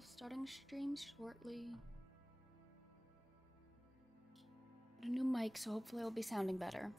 starting stream shortly. Got a new mic, so hopefully it'll be sounding better.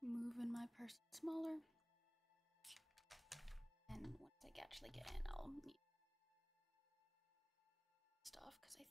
Moving my person smaller. And once I actually get in, I'll need stuff because I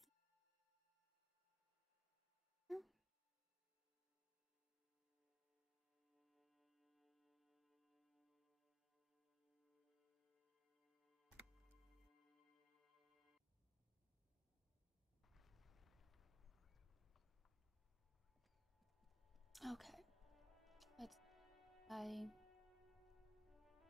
I.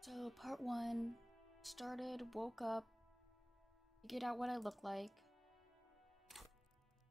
So, part one started, woke up, figured out what I look like.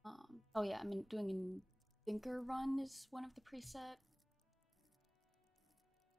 Um, oh, yeah, I'm doing a thinker run, is one of the preset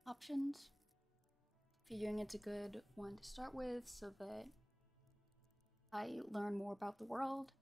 options. Figuring it's a good one to start with so that I learn more about the world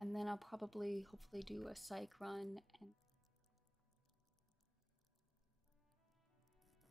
and then I'll probably hopefully do a psych run and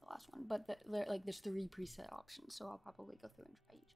the last one. But the, like there's three preset options, so I'll probably go through and try each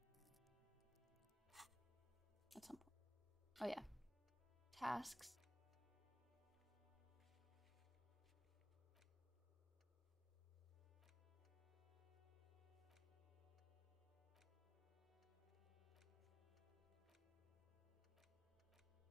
at some point. Oh yeah, tasks.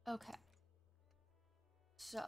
Okay. So,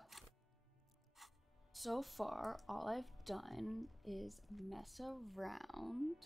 so far, all I've done is mess around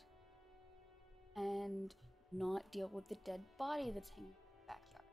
and not deal with the dead body that's hanging in the backyard.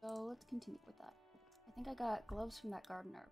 So let's continue with that. I think I got gloves from that gardener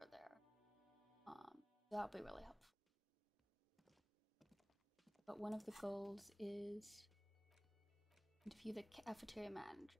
over there. Um, that'll be really helpful. But one of the goals is interview the cafeteria manager.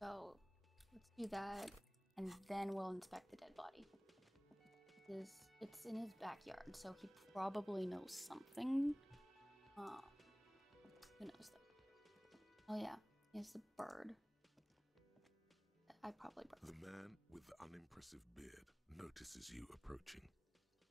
So let's do that, and then we'll inspect the dead body. Because it's in his backyard, so he probably knows something. Um, who knows though? Oh yeah, here's the bird. I probably broke. The man with the unimpressive beard notices you approaching.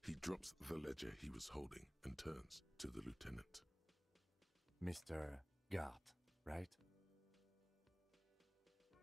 He drops the ledger he was holding and turns to the lieutenant. Mr. Garte, right?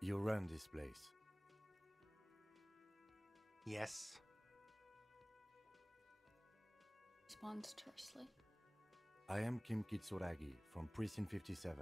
You run this place. Yes. Responds tersely. I am Kim Kitsuragi from Precinct 57.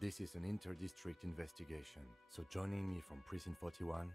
This is an inter-district investigation, so joining me from Precinct 41,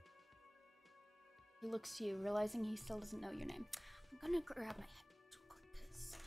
He looks to you, realizing he still doesn't know your name. I'm gonna grab my headphones real quick because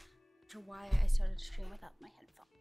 after why I started to stream without my headphones.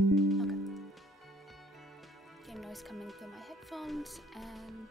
Okay. Game noise coming through my headphones and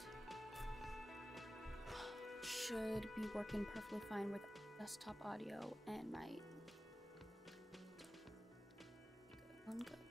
should be working perfectly fine with desktop audio and my one go.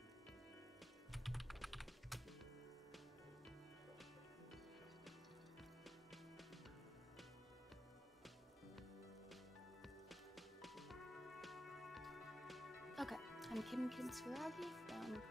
I'm Kim Kitsuragi from.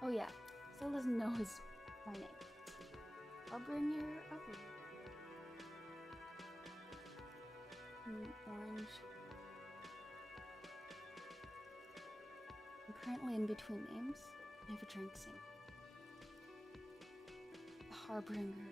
Oh yeah, still doesn't know his my name. Harbinger of Mm, Orange. I'm currently in between names. I have a drink soon. The Harbinger.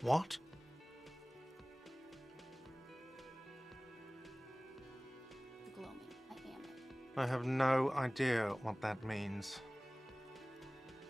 What? I have no idea what that means.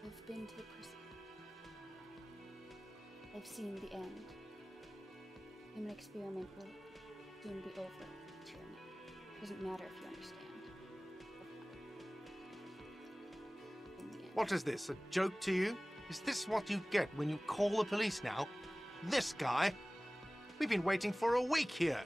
I've been to the prison. I've seen the end. Human experiment will soon be over. Tyranny. Doesn't matter if you understand. In the end. What is this, a joke to you? Is this what you get when you call the police now? This guy? We've been waiting for a week here.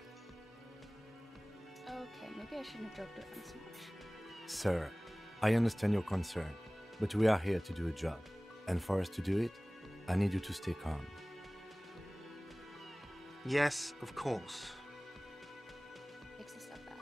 Okay, maybe I shouldn't have joked around so much. Sir, I understand your concern, but we are here to do a job. And for us to do it, I need you to stay calm. Yes, of course. Takes a step back.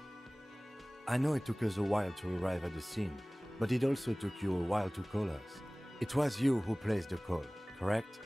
I know it took us a while to arrive at the scene, but it also took you a while to call us. It was you who placed the call, correct?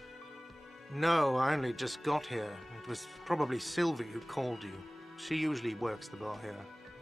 No, I only just got here. It was probably Sylvie who called you. She usually works the bar here.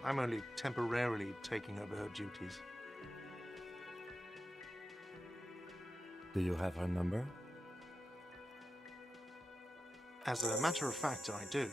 I'm only temporarily taking over her duties. Do you have her number? As a matter of fact, I do.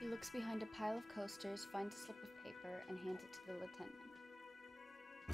He looks behind a pile of coasters, finds a slip of paper, and hands it to the lieutenant.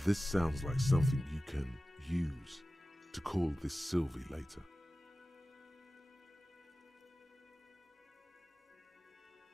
This sounds like something you can use to call this Sylvie later.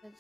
Says,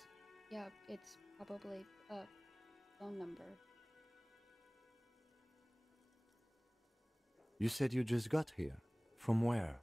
yeah, it's probably a phone number. You said you just got here. From where?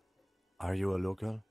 Are you a local?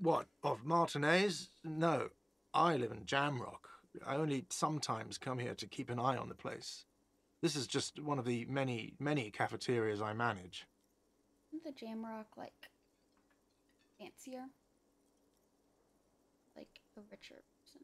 What, of Martinaise? No, I live in Jamrock. I only sometimes come here to keep an eye on the place. This is just one of the many, many cafeterias I manage. Isn't the Jamrock like fancier? Like a richer person.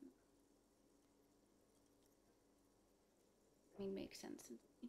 I mean, makes sense And he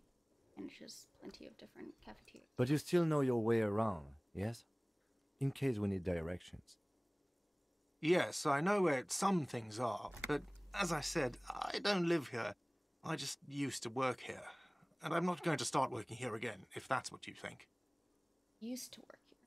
manages plenty of different cafeterias. But you still know your way around, yes? In case we need directions. Yes, I know where some things are, but as I said, I don't live here. I just used to work here. And I'm not going to start working here again, if that's what you think. Used to work here.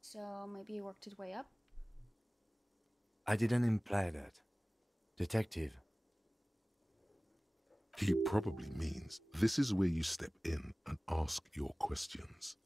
So maybe he worked his way up? I didn't imply that. Detective, He probably means this is where you step in and ask your questions.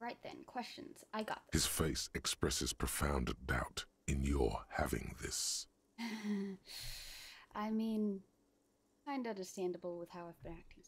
Right then, questions. I got His face expresses profound doubt in your having this. this. I mean, kind of understandable with how I've been acting.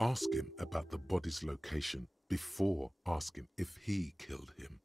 Ask him about the body's location before asking if he killed him.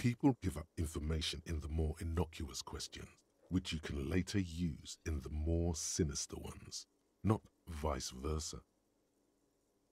People give up information in the more innocuous questions, which you can later use in the more sinister ones, not vice versa.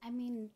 I mean,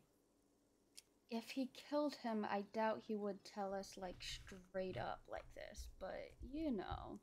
if he killed him, I doubt he would tell us, like, straight up like this, but you know.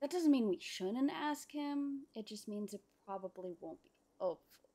That doesn't mean we shouldn't ask him, it just means it probably won't be helpful.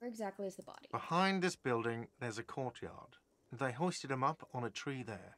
Where exactly is the body? Behind this building, there's a courtyard. They hoisted him up on a tree there.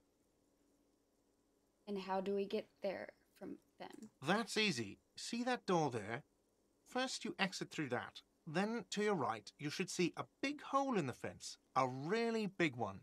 And how do we get there from then? That's easy. See that door there? First, you exit through that. Then, to your right, you should see a big hole in the fence. A really big one.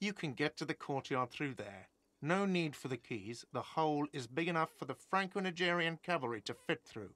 You can get to the courtyard through there. No need for the keys. The hole is big enough for the Franco Nigerian cavalry to fit through.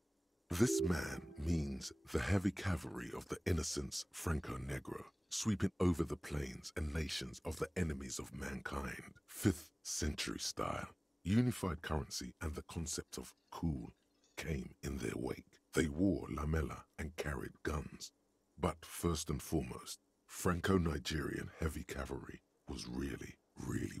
This man means the heavy cavalry of the innocents Franco Negro, sweeping over the plains and nations of the enemies of mankind. 5th century style, unified currency, and the concept of cool came in their wake. They wore lamella and carried guns. But first and foremost, Franco Nigerian heavy cavalry was really, really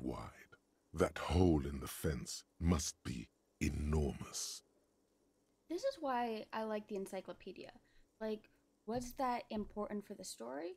wide. That hole in the fence must be enormous. This is why I like the encyclopedia. Like, was that important for the story?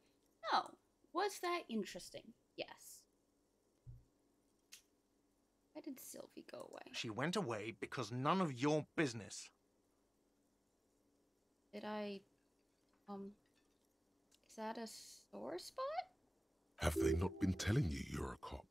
No. Was that interesting? Yes. Why did Sylvie go away? She went away because none of your business. Did I. Um. Is that a sore spot? Have they not been telling you you're a cop?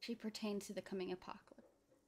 She pertains to the coming apocalypse.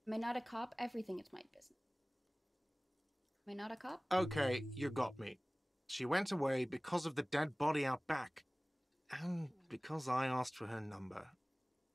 Am I not a cop? Everything is my business. Am I not a cop? Okay, you got me. She went away because of the dead body out back. And because I asked for her number.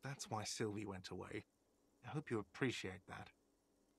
That's why Sylvie went away. I hope you appreciate that.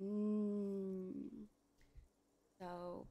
Mm. So.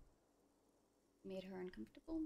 Made her uncomfortable?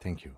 Thank you.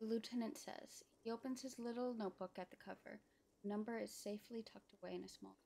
The lieutenant says. He opens his little notebook at the cover. Number is safely tucked away in a small.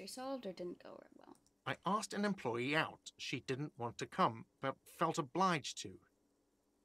Mystery solved or didn't go well? I asked an employee out. She didn't want to come, but felt obliged to.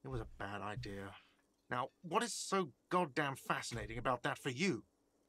It was a bad idea. Now, what is so goddamn fascinating about that for you?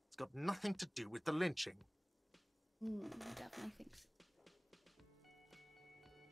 It's got nothing to do with the lynching. Hmm, definitely think so.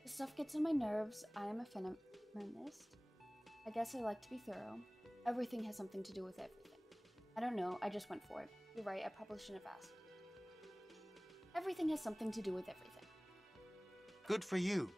This stuff gets on my nerves. I am a feminist. I guess I like to be thorough. Everything has something to do with everything. I don't know, I just went for it. You're right, I probably shouldn't have asked. Everything has something to do with everything. Good for you.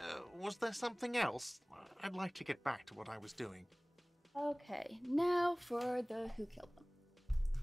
Uh, was there something else? I'd like to get back to what I was doing. Okay, now for the who killed them.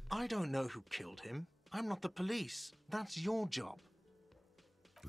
I don't know who killed him. I'm not the police. That's your job.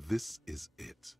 This is it.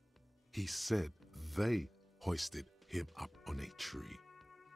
He said they hoisted him up on a tree.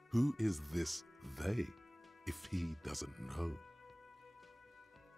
Who is this they, if he doesn't know?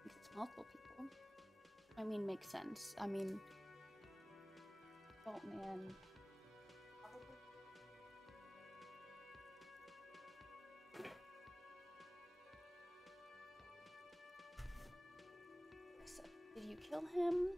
It's multiple people. I mean, makes sense. I mean, oh man. Did you kill him?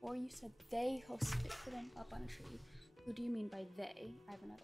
Or you said they hosted him up on a tree. Who do you mean by they? I have another.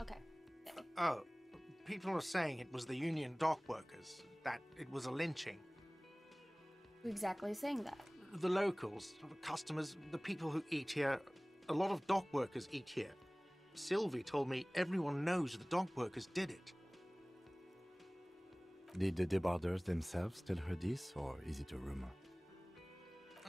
Okay. Oh, people are saying it was the union dock workers, that it was a lynching. Who exactly is saying that? The locals, the customers, the people who eat here, a lot of dock workers eat here. Sylvie told me everyone knows the dock workers did it. Did the débardeurs themselves tell her this, or is it a rumor?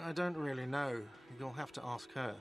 I don't really know. You'll have to ask her.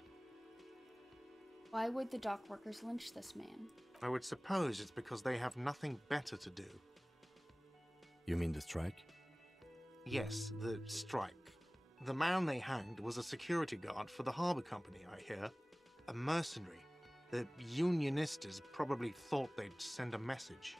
Why would the dock workers lynch this man? I would suppose it's because they have nothing better to do. You mean the strike? Yes, the strike. The man they hanged was a security guard for the harbour company, I hear. A mercenary. The unionistas probably thought they'd send a message.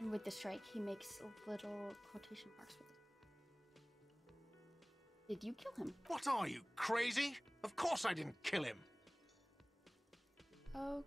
And with the strike, he makes little quotation marks with it. Did you kill him? What are you, crazy? Of course I didn't kill him. Oh.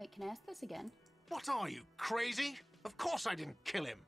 Wait, can I ask this again? What are you, crazy? Of course I didn't kill him.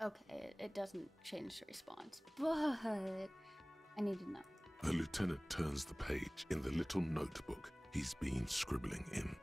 Okay, it, it doesn't change the response, but I need to know. The lieutenant turns the page in the little notebook he's been scribbling in.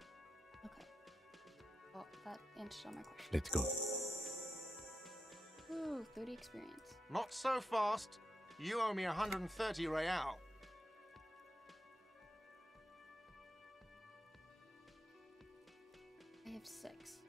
Okay. Well, that answers all my questions. Let's go. Ooh, 30 experience. Not so fast. You owe me 130 real. I have six.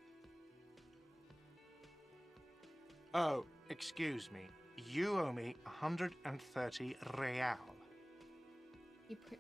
Oh, excuse me. You owe me 130 real. He pr-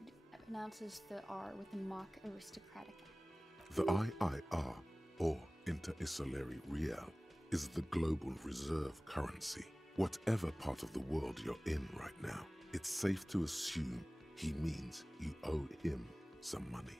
pronounces the R with a mock aristocratic accent. The IIR, or Inter-Isolary Real, is the global reserve currency. Whatever part of the world you're in right now, it's safe to assume he means you owe him some money.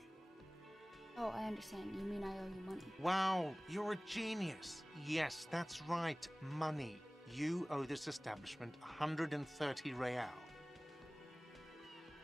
Oh, I understand. You mean I owe you money? Wow, you're a genius. Yes, that's right. Money. You owe this establishment 130 real.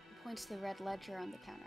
He points to the red ledger on the counter.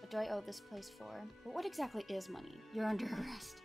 What do I owe this place for? But what exactly is money? You're under arrest.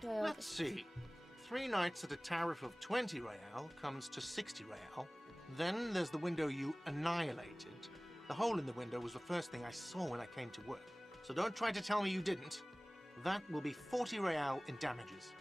Do I owe Let's this- see. Three nights at a tariff of 20 real comes to 60 real. Then there's the window you annihilated. The hole in the window was the first thing I saw when I came to work. So don't try to tell me you didn't. That will be 40 real in damages.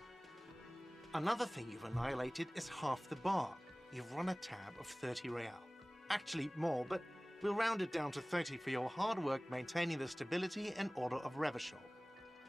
Another thing you've annihilated is half the bar. You've run a tab of 30 real. Actually, more, but We'll round it down to 30 for your hard work maintaining the stability and order of Revachol.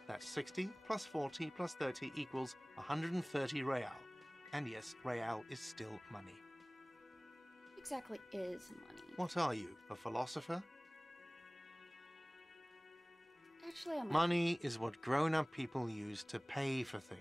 That's 60 plus 40 plus 30 equals 130 real. And yes, real is still money. Exactly is money. What are you, a philosopher? Actually, I'm. Money is what grown up people use to pay for things.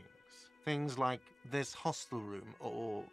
Things like this hostel room or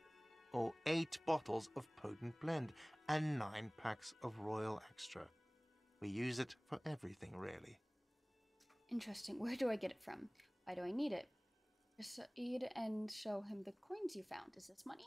or eight bottles of potent blend and nine packs of Royal Extra. We use it for everything, really. Interesting. Where do I get it from? Why do I need it? Proceed and show him the coins you found. Is this money?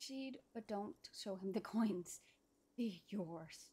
Proceed, but don't show him the coins. Be yours.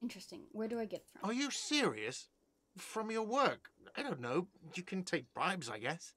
Interesting. Where do I get it from? Are you serious? From your work? I don't know. You can take bribes, I guess.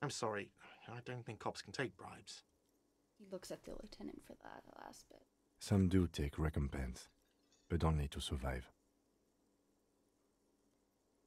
I'm sorry. I don't think cops can take bribes. He looks at the lieutenant for that last bit. Some do take recompense, but only to survive.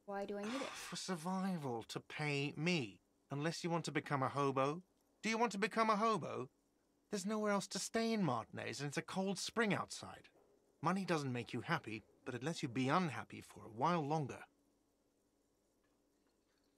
Why do I need it? For survival, to pay me. Unless you want to become a hobo. Do you want to become a hobo? There's nowhere else to stay in Martinaise, and it's a cold spring outside. Money doesn't make you happy, but it lets you be unhappy for a while longer.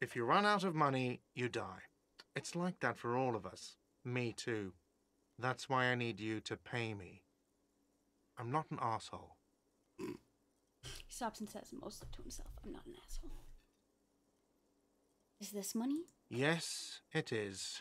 If you run out of money, you die. It's like that for all of us. Me too. That's why I need you to pay me. I'm not an asshole. He stops and says mostly to himself, I'm not an asshole. Is this money? Yes, it is.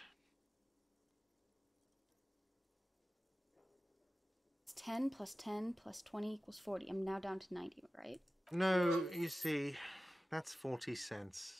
10 plus 10 plus 20 equals 40. I'm now down to 90, right? No, you see, that's 40 cents.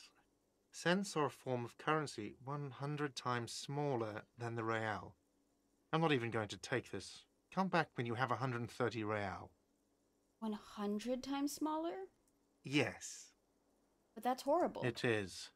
Cents are a form of currency 100 times smaller than the real. I'm not even going to take this. Come back when you have 130 real. 100 times smaller? Yes, But that's horrible. it is.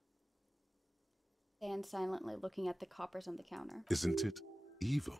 Stands silently looking at the coppers on the counter. Isn't it evil?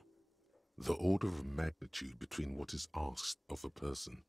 The order of magnitude between what is asked of a person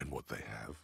and what they have.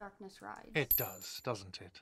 Darkness rides. It does, doesn't it?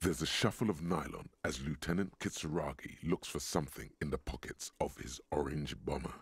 There's a shuffle of nylon as Lieutenant Kitsuragi looks for something in the pockets of his orange bomber.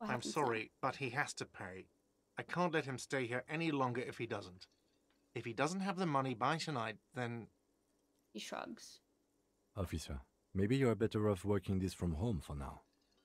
I'm sorry, but he has to pay. I can't let him stay here any longer if he doesn't. If he doesn't have the money by tonight, then He shrugs. Officer, maybe you are better off working this from home for now.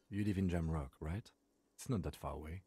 You live in Jamrock, right? It's not that far away.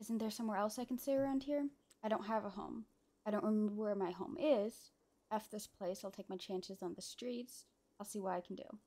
Isn't there somewhere else I can stay around here? I don't have a home. I don't remember where my home is. F this place, I'll take my chances on the streets. I'll see what I can do.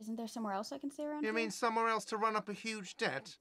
Isn't there somewhere else I can stay around You here? mean somewhere else to run up a huge debt?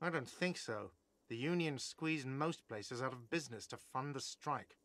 I don't think so. The union squeezed most places out of business to fund the strike.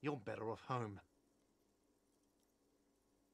You're better off home.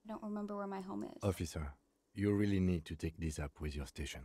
I don't remember where my home is. Officer, you really need to take this up with your station.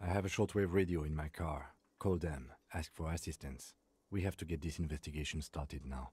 I have a shortwave radio in my car. Call them, ask for assistance. We have to get this investigation started now.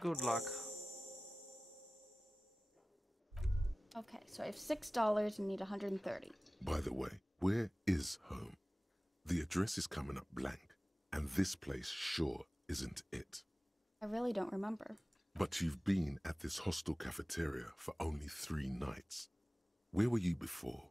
Good luck. Okay, so I have six dollars and need 130. By the way, where is home? The address is coming up blank, and this place sure isn't it. I really don't remember. But you've been at this hostel cafeteria for only three nights. Where were you before?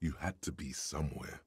You had to be somewhere.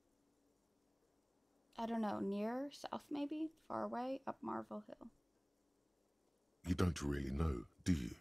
I don't know, near, south maybe, far away, up Marvel Hill. You don't really know, do you?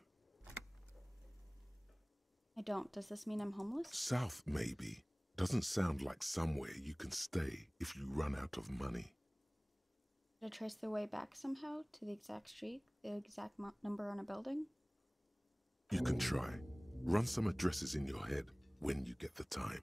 I don't. Does this mean I'm homeless? South, maybe. Doesn't sound like somewhere you can stay if you run out of money. I trace the way back somehow to the exact street, the exact number on a building? You can try. Run some addresses in your head when you get the time.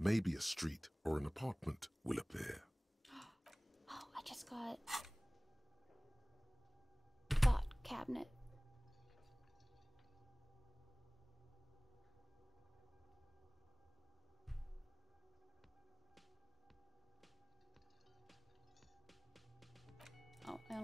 Maybe a street or an apartment will appear. Oh, I just got thought cabinet.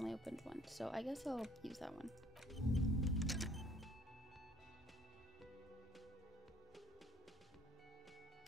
only opened one, so I guess I'll use that one.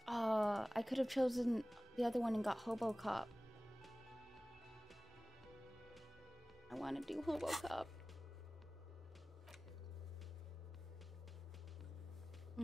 Uh, I could have chosen the other one and got Hobo Cop. I want to do Hobo Cop.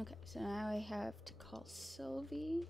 Okay, so now I have to call Sylvie.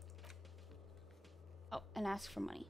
Oh, and ask for money.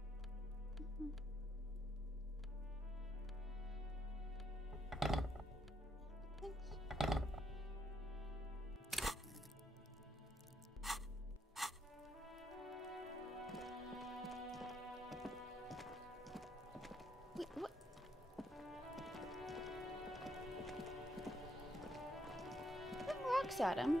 At him.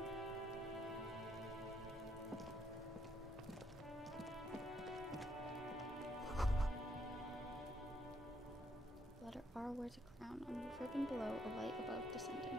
Letter R wears a crown on the ribbon below, a light above descending.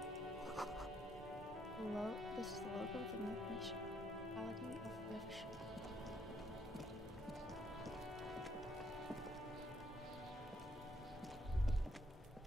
Below, this is the logo of the municipality of Rivish.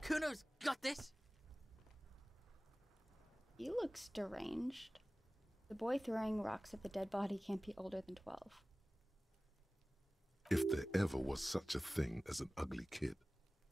Cuno's got this. He looks deranged. The boy throwing rocks at the dead body can't be older than 12. If there ever was such a thing as an ugly kid,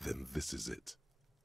then this is it.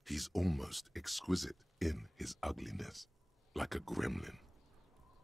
He's almost exquisite in his ugliness, like a gremlin.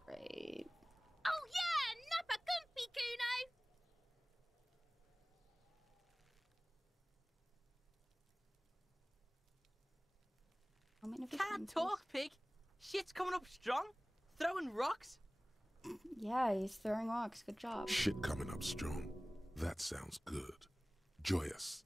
Great. Oh yeah, Nappa Gumpy Cuno! Moment of Can't talk, pig. Shit's coming up strong. Throwing rocks. Yeah, he's throwing rocks. Good job. Shit coming up strong. That sounds good. Joyous,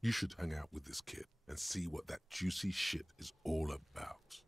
you should hang out with this kid and see what that juicy shit is all about.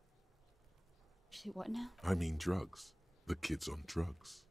See what now? I mean drugs. The kid's on drugs.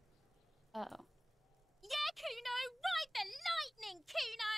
Oh. Yeah, Cuno, ride the lightning, Cuno!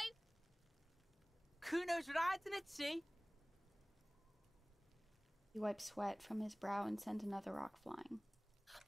Cuno's riding it, see? He wipes sweat from his brow and sends another rock flying.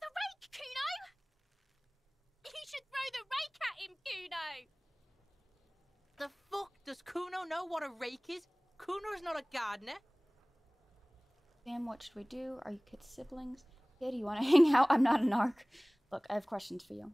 The rake, Cuno! You should throw the rake at him, Cuno! The fuck does Cuno know what a rake is? Cuno's not a gardener. Sam, what should we do? Are you kids siblings? Kid, you want to hang out? I'm not an arc. Look, I have questions for you.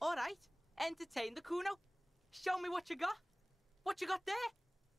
All right, entertain the Cuno. Show me what you got. What you got there?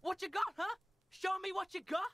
What you got, huh? Show me what you got.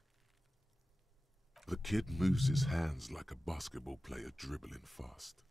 The kid moves his hands like a basketball player dribbling fast.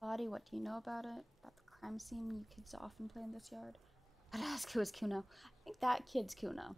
Lottie, what do you know about it? About the crime scene you kids often play in this yard? I'd ask who is Cuno. I think that kid's Cuno.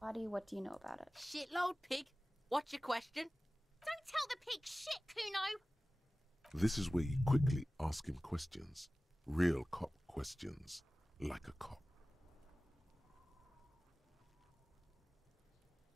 Lottie, what do you know about it? Shitload, pig. What's your question? Don't tell the pig shit, Cuno! This is where you quickly ask him questions. Real cop questions. Like a cop.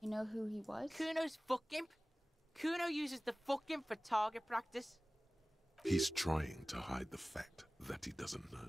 You know who he was? Cuno's fuck imp. Cuno uses the fuck imp for target practice. He's trying to hide the fact that he doesn't know.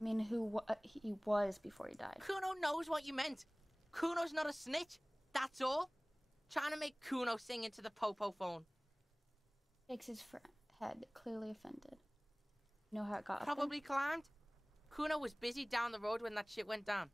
I mean, who wa- uh, he was before he died. Cuno knows what you meant. Cuno's not a snitch. That's all. Trying to make Cuno sing into the popo phone. Shakes his fr- head, clearly offended. You know how it got up? Probably climbed. Cuno was busy down the road when that shit went down.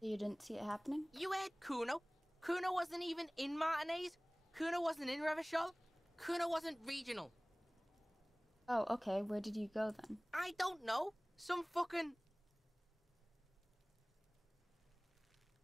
So you didn't see it happening? You had Cuno. Cuno wasn't even in Martinaise. Cuno wasn't in Revachol. Cuno wasn't regional. Oh, okay. Where did you go then? I don't know. Some fucking.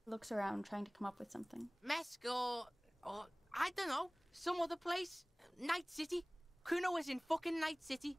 Looks around, trying to come up with something. Mesque or. or. I don't know. Some other place. Night City. Cuno was in fucking Night City.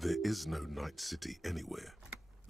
There is no Night City anywhere.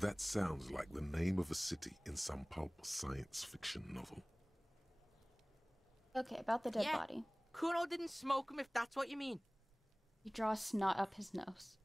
That sounds like the name of a city in some pulp science fiction novel. Okay, about the dead Yeah. body. Cuno didn't smoke him if that's what you mean. He draws snot up his nose.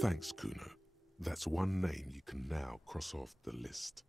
Thanks, Cuno. That's one name you can now cross off the list.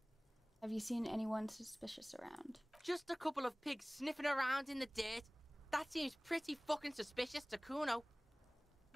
Have you seen anyone suspicious around? Just a couple of pigs sniffing around in the dirt. That seems pretty fucking suspicious to Cuno.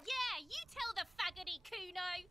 Yeah, you tell the faggoty, Cuno!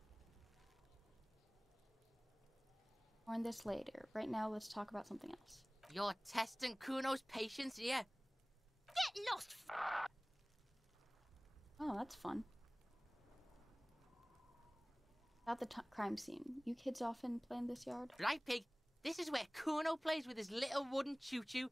More on this later. Right now, let's talk about something else. You're testing Cuno's patience yeah? Get lost, f- Oh, that's fun. About the crime scene, you kids often play in this yard? Right, Pig? This is where Cuno plays with his little wooden choo-choo.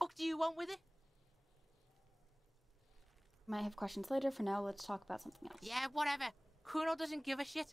Fuck do you want with it? Might have questions later. For now, let's talk about something else. Yeah, whatever. Cuno doesn't give a shit.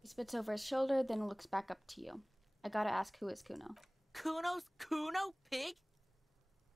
He spits over his shoulder, then looks back up to you. I gotta ask, who is Cuno? Cuno's Cuno, Pig?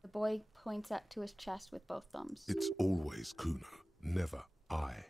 The boy points at to his chest with both thumbs. It's always Cuno, never I.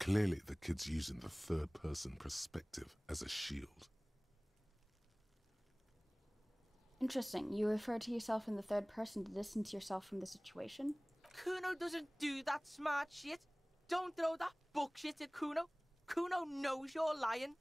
Clearly, the kid's using the third person perspective as a shield. Interesting. You refer to yourself in the third person to distance yourself from the situation? Cuno doesn't do that smart shit. Don't throw that book shit at Cuno. Cuno knows you're lying.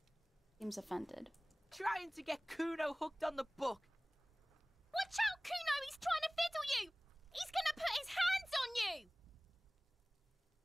Seems offended. Trying to get Cuno hooked on the book. Watch out, Cuno! He's trying to fiddle you! He's gonna put his hands on you!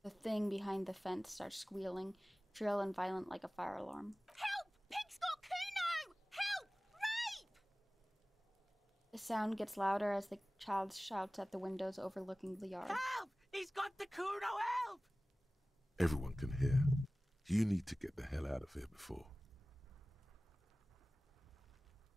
The thing behind the fence starts squealing, shrill and violent like a fire alarm. Help! Pig's got Cuno! Help! Rape! The sound gets louder as the child shouts at the windows overlooking the yard. Help! He's got the Cuno help! Everyone can hear. You need to get the hell out of here before.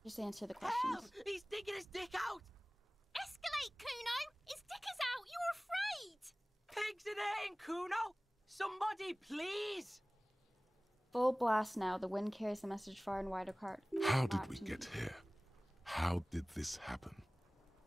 Just answer the questions. Help! He's digging his dick out! Escalate, Cuno! His dick is out! You're afraid! Pigs in here, Cuno! Somebody, please! Full blast now. The wind carries the message far and wide apart. How did we get here? How did this happen?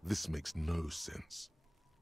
This makes no sense.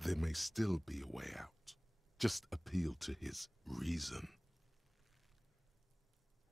There may still be a way out. Just appeal to his reason.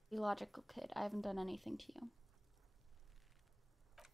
Be logical, kid. I haven't done anything to you.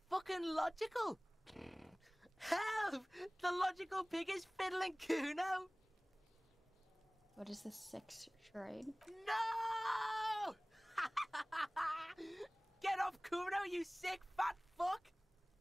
Fucking logical! Help! The logical pig is fiddling Cuno! What is this sixth charade? No! Get off Cuno, you sick fat fuck!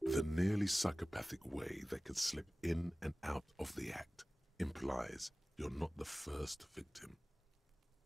The nearly psychopathic way they could slip in and out of the act implies you're not the first victim.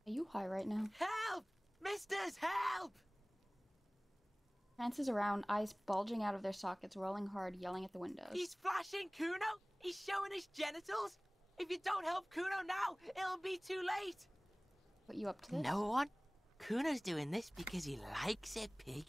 Are you high right now? Help! Misters, help! Prances around, eyes bulging out of their sockets, rolling hard, yelling at the windows. He's flashing Cuno! He's showing his genitals! If you don't help Cuno now, it'll be too late! Put you up to this? No one? Cuno's doing this because he likes it, pig.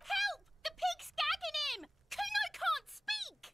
Help! The pig's gagging him! Cuno can't speak!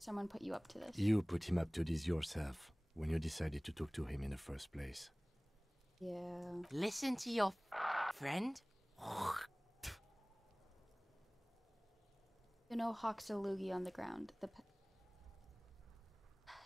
Someone put you up to this. You put him up to this yourself when you decided to talk to him in the first place. Yeah. Listen to your friend. You know Hawk's a loogie on the ground. The p-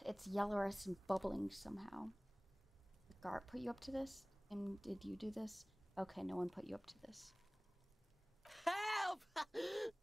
it's yellowish and bubbling somehow. Did Garte put you up to this? And did you do this? Okay, no one put you up to this. Help!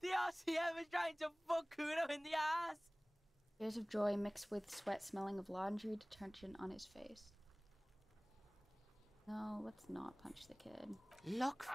the RCM is trying to fuck Cuno in the ass! Tears of joy mixed with sweat smelling of laundry detergent on his face. No, let's not punch the kid. Look,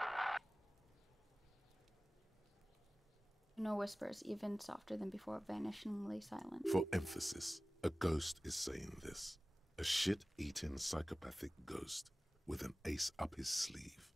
No whispers, even softer than before, vanishingly silent. For emphasis, a ghost is saying this. A shit eating psychopathic ghost with an ace up his sleeve.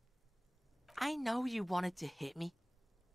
I know you wanted to hit me.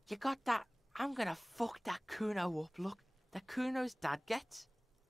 You got that I'm gonna fuck that Cuno up look that Cuno's dad gets.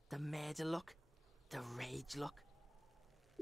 The murder look. The rage look.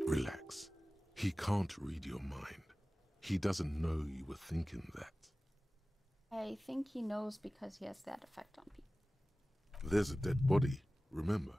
Relax. He can't read your mind. He doesn't know you were thinking that. I think he knows because he has that effect on people. There's a dead body, remember?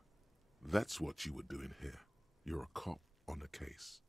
That's what you were doing here. You're a cop on a case.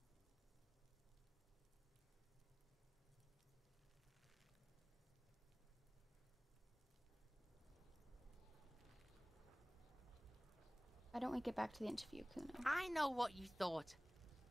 Why don't we get back to the interview, Cuno? I know what you thought.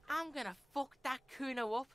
I'm gonna fuck that Cuno up.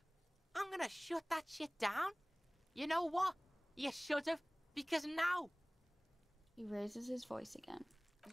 I'm gonna shut that shit down. You know what? You should have, because now He raises his voice again.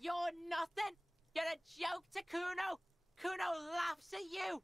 you're nothing. You're a joke to Cuno. Cuno laughs at you.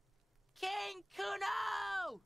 King Cuno!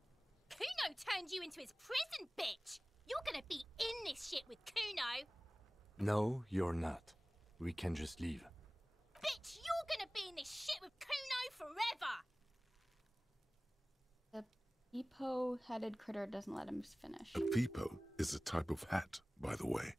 Cuno turned you into his prison, bitch! You're gonna be in this shit with Cuno! No, you're not. We can just leave. Bitch, you're gonna be in this shit with Cuno forever! Hippo-headed critter doesn't let him finish. A peepo is a type of hat, by the way.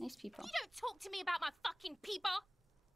Nice people. You don't talk to me about my fucking peeper.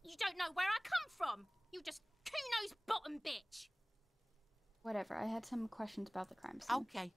You don't know where I come from. You're just Cuno's bottom bitch. Whatever. I had some questions about the crime scene. Okay.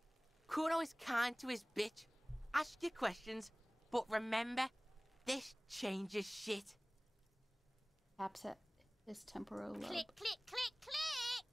Kuno is kind to his bitch. Ask your questions, but remember, this changes shit. Taps at his temporal lobe. Click, click, click, click.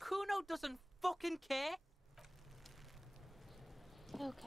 Cuno doesn't fucking care. Okay.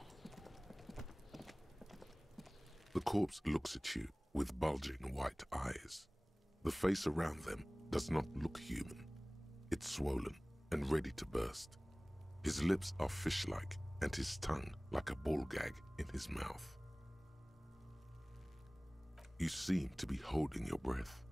The corpse looks at you with bulging white eyes. The face around them does not look human. It's swollen and ready to burst. His lips are fish-like and his tongue like a ball gag in his mouth. You seem to be holding your breath.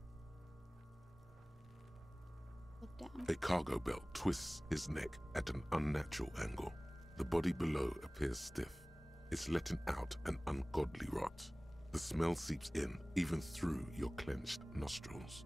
Look down. A cargo belt twists his neck at an unnatural angle. The body below appears stiff. It's letting out an ungodly rot. The smell seeps in even through your clenched nostrils.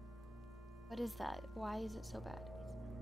What is that? Why is it so bad?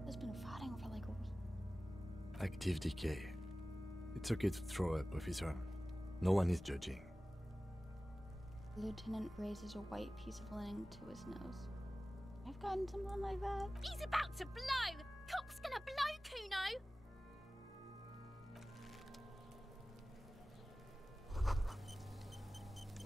He's been fighting for like. Active decay. It's okay to throw up, officer. No one is judging. The lieutenant raises a white piece of linen to his nose. I've gotten someone like that. He's about to blow. Cop's gonna blow, Cuno.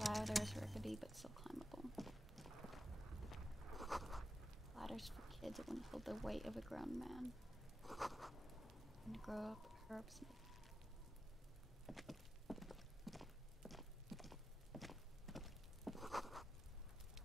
Ladders rickety but still climbable. Ladders for kids that wouldn't hold the weight of a grown man. And grow up herbs.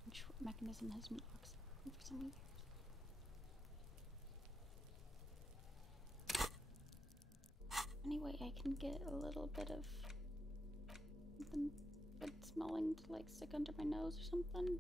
Which mechanism has been oxygen for some years? Anyway, I can get a little bit of something smelling to like stick under my nose or something.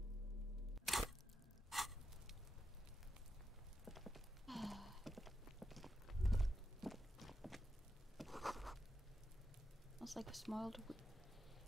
Like a smiled,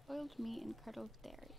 boiled meat and curdled dairy.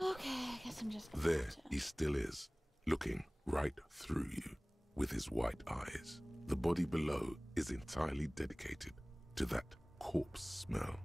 Okay, I guess I'm just There to- he still is, looking right through you with his white eyes. The body below is entirely dedicated to that corpse smell.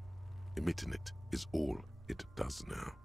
Emitting it is all it does now.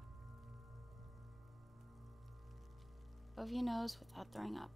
above your nose without throwing up.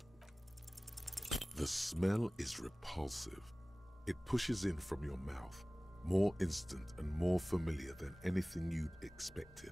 The smell is repulsive. It pushes in from your mouth, more instant and more familiar than anything you'd expected,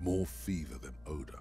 more fever than odor.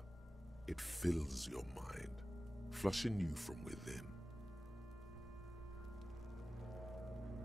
It fills your mind, flushing you from within.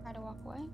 Try to walk away.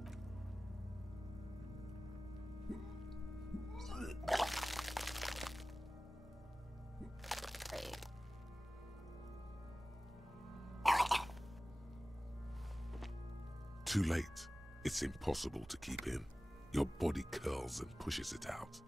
Too late. It's impossible to keep in. Your body curls and pushes it out,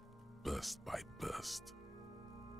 burst by burst,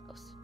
Gross.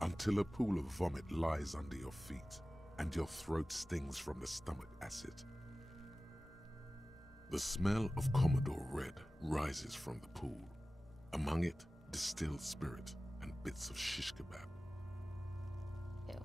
until a pool of vomit lies under your feet and your throat stings from the stomach acid. The smell of Commodore Red rises from the pool. Among it, distilled spirit and bits of shish kebab. Ew.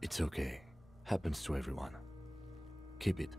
It's okay. Happens to everyone. Keep it.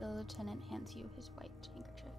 The lieutenant hands you his white handkerchief.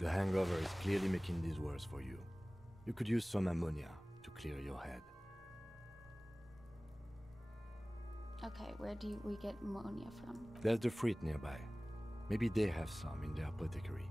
The hangover is clearly making this worse for you. You could use some ammonia to clear your head. Okay, where do you, we get ammonia from? There's the Frittte nearby. Maybe they have some in their apothecary.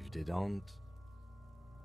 If they don't,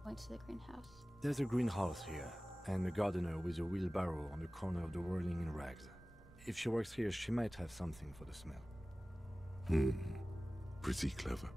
Point to the greenhouse. there's a greenhouse here, and a gardener with a wheelbarrow on the corner of the Whirling-in-Rags. If she works here, she might have something for the smell. Hmm, pretty clever.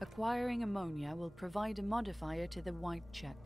Acquiring ammonia will provide a modifier to the white check.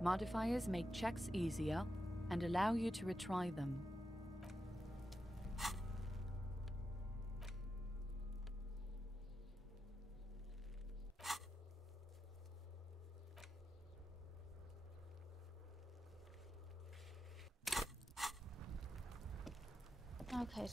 Modifiers make checks easier and allow you to retry them.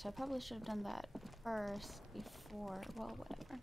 so I probably should have done that first before, well, whatever.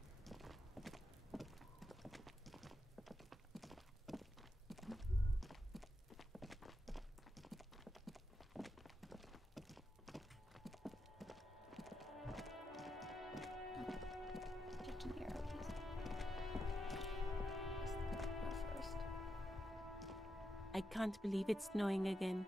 I can't believe it's snowing again.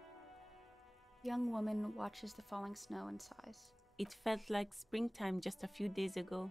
Young woman watches the falling snow and sighs. It felt like springtime just a few days ago.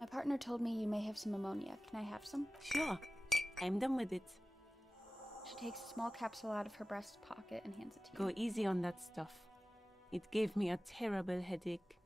My partner told me you may have some ammonia. Can I have some? Sure, I'm done with it. She takes a small capsule out of her breast pocket and hands it to you. Go easy on that stuff. It gave me a terrible headache.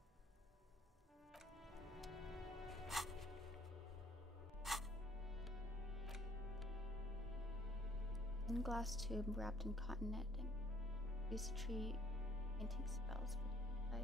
Thin glass tube wrapped in cotton netting. Use fainting spells by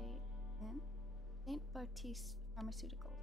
Saint Bartis Pharmaceuticals.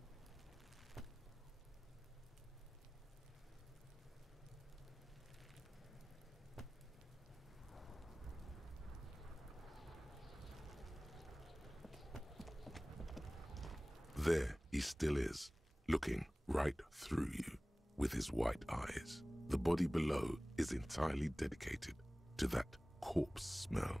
Still is, looking right through you with his white eyes. The body below is entirely dedicated to that corpse smell.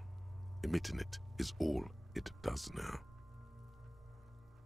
Emitting it is all it does now.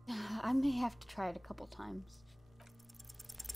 I may have to try it a couple times.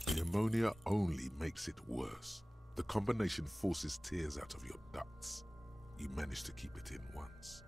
The ammonia only makes it worse. The combination forces tears out of your ducts. You manage to keep it in once.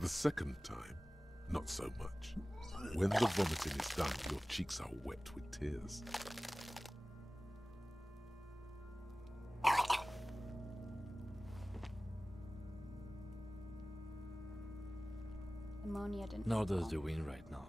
The second time, not so much. When the vomiting is done, your cheeks are wet with tears. Ammonia didn't. Nor help. does the wind right now.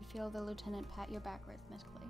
You feel the lieutenant pat your back rhythmically.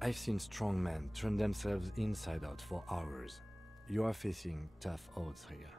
I've seen strong men turn themselves inside out for hours. You are facing tough odds here.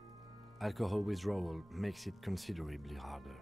Alcohol withdrawal makes it considerably harder.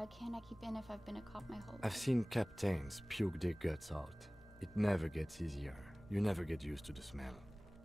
Why can't I keep in if I've been a cop my whole life? I've seen captains puke their guts out. It never gets easier. You never get used to the smell.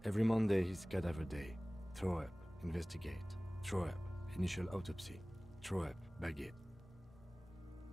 Every Monday is cadaver day. Throw up, investigate. Throw up, initial autopsy. Throw up, baguette.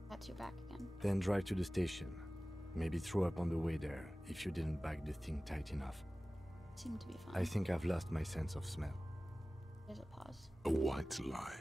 That's your back again. Then drive to the station. Maybe throw up on the way there if you didn't bag the thing tight enough. Seemed to be fine. I think I've lost my sense of smell. There's a pause. A white lie.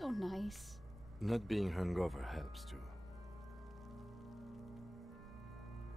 So nice. Not being hungover helps too.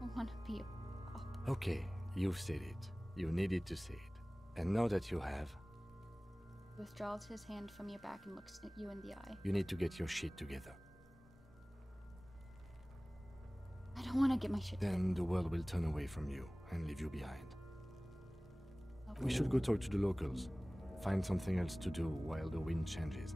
I want to be a cop. Okay, you've said it. You needed to say it. And now that you have, withdraws his hand from your back and looks at you in the eye. you need to get your shit together. I don't want to get my shit Then the world will turn away from you and leave you behind. together. We should go talk to the locals. Find something else to do while the wind changes.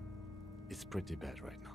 It's pretty bad right now.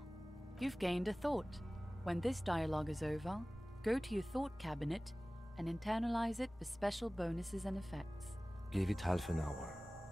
You've gained a thought. When this dialogue is over, go to your thought cabinet and internalize it for special bonuses and effects. Give it half an hour.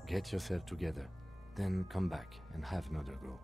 Get yourself together. Then come back and have another go.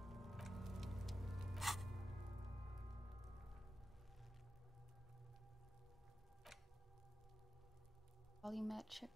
Volumetric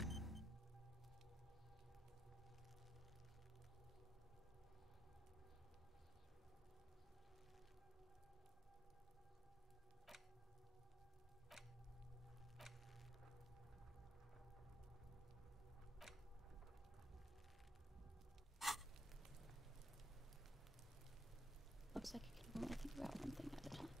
Looks like I can only think about one thing at a time.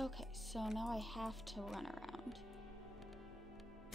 Okay, so now I have to run around.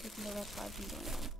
Even though that's I've been doing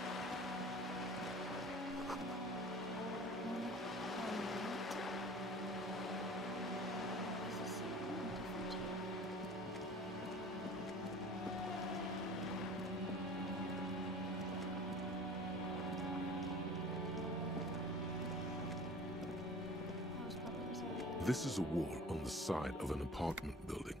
This is a wall on the side of an apartment building.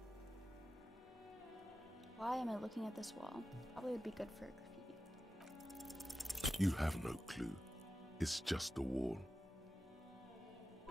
Why am I looking at this wall? Probably would be good for graffiti. You have no clue. It's just a wall.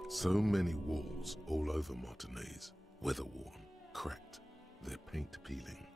So many walls all over Martinaise, weather worn, cracked, their paint peeling.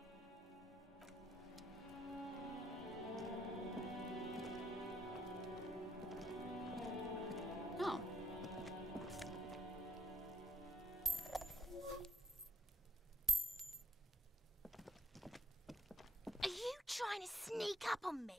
Trying to sneak up on me?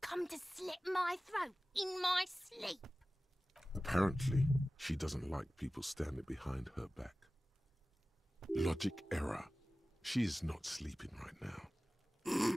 Come to slit my throat in my sleep? Apparently, she doesn't like people standing behind her back. Logic error. She is not sleeping right now.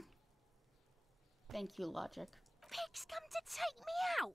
Thank you, Logic. Pigs come to take me out,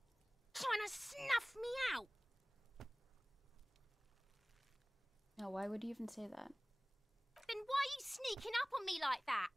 trying to snuff me out. Now, why would you even say that? Then why are you sneaking up on me like that?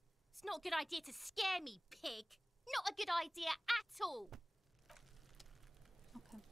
It's not a good idea to scare me, pig. Not a good idea at all. Okay.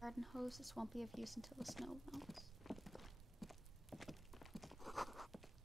Garden hose. This won't be of use until the snow melts.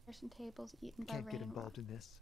Chairs and tables eaten by Can't get involved in this.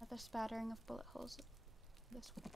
Another spattering of bullet holes. This way.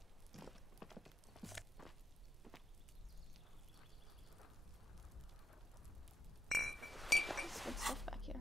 There's good stuff back here.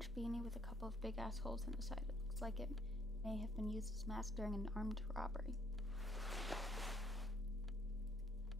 Orange beanie with a couple of big ass holes in the side. It looks like it may have been used as a mask during an armed robbery.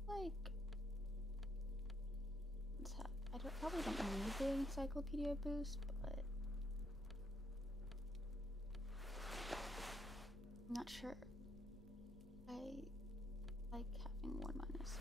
Like, I don't, probably don't need the encyclopedia boost, but I'm not sure. I like having one minus.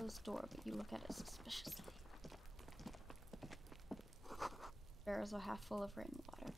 Just close the door, but you look at it suspiciously. Barrels are half full of rainwater.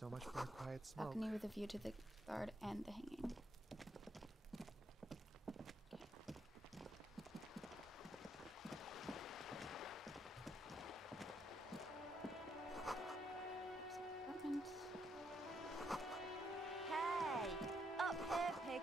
So much for a quiet smoke. balcony with a view to the guard and the hanging.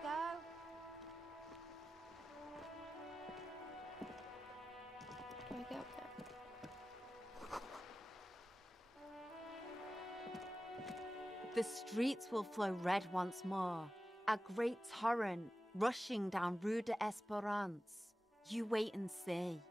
Here, Piggo. How I get up there? The streets will flow red once more. A great torrent rushing down Rue de Esperance. You wait and see.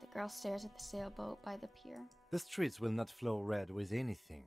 The girl stares at the sailboat by the pier. The streets will not flow red with anything.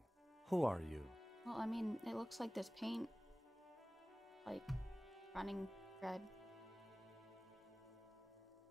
Who are you? Well, I mean, it looks like there's paint, like, running red.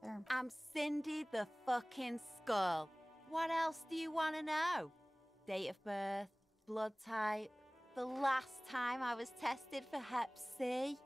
There. I'm Cindy the fucking Skull. What else do you want to know? Date of birth, blood type, the last time I was tested for Hep C.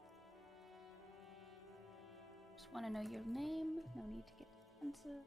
Just want to know your name. No need to get defensive.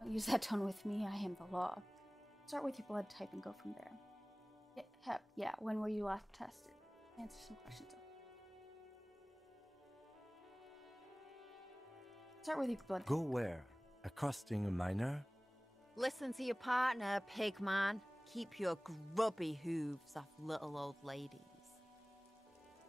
Don't use that tone with me. I am the law. Start with your blood type and go from there. Yeah, hep. Yeah. When were you last tested? Answer some questions. Start with your blood. Go where? Accosting a minor? Listen to your partner, pigman. Keep your grubby hooves off little old ladies.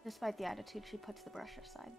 Despite the attitude, she puts the brush aside.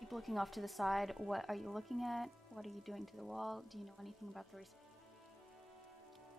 Keep looking off to the side. What are you looking at? What are you doing to the wall? Do you know anything about the recent?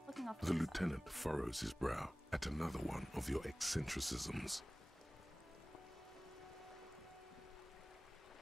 Looking off to The the, side. lieutenant furrows his brow at another one of your eccentricisms.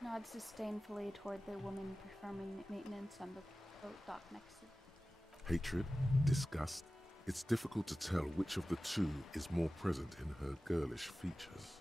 Nods disdainfully toward the woman performing maintenance on the boat dock next to. Hatred, disgust. It's difficult to tell which of the two is more present in her girlish features.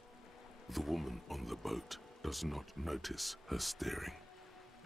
The woman on the boat does not notice her staring.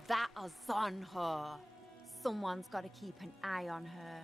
That is on her. Someone's got to keep an eye on her.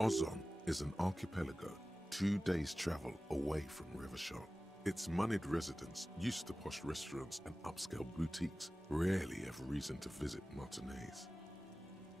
Ozonne is an archipelago two days' travel away from Revachol. Its moneyed residents, used to posh restaurants and upscale boutiques, rarely have reason to visit Martinaise.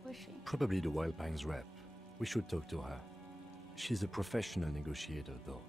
Who is she? Probably the Wild Pines rep. We should talk to her. She's a professional negotiator, though.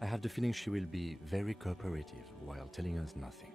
I have the feeling she will be very cooperative while telling us nothing.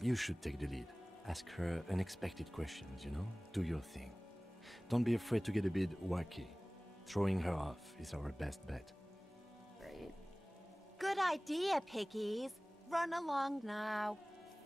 You should take the lead. Ask her unexpected questions, you know? Do your thing. Don't be afraid to get a bit wacky. Throwing her off is our best bet. Idea, piggies. Run along now.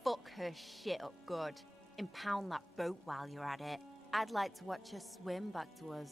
Fuck her shit up good. Impound that boat while you're at it. I'd like to watch her swim back to. What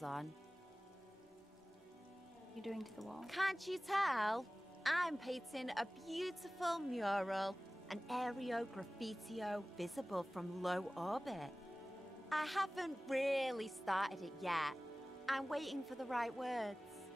are doing to the wall? Can't you tell? I'm painting a beautiful mural, an aereo graffitio visible from low orbit. I haven't really started it yet. I'm waiting for the right words.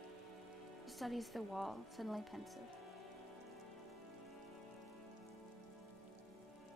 Studies the wall, suddenly pensive.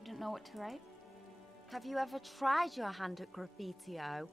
Don't know what to write? Have you ever tried your hand at graffitio?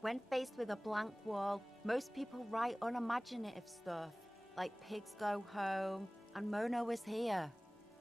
When faced with a blank wall, most people write unimaginative stuff, like pigs go home and Mona was here.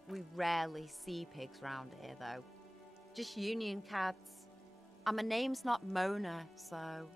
We rarely see pigs round here, though. Just union cats. And my name's not Mona, so.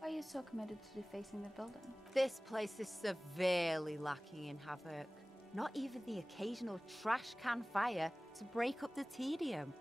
Why are you so committed to defacing the building? This place is severely lacking in havoc. Not even the occasional trash can fire to break up the tedium.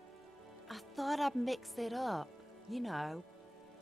I thought I'd mix it up, you know,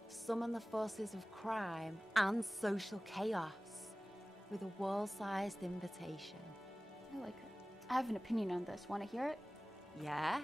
summon the forces of crime and social chaos with a wall sized invitation. I like it. I have an opinion on this. Want to hear it? Yeah?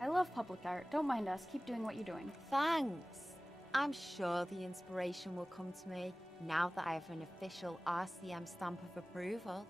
I love public art. Don't mind us. Keep doing what you're doing. Thanks. I'm sure the inspiration will come to me now that I have an official RCM stamp of approval.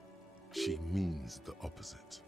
She means the opposite.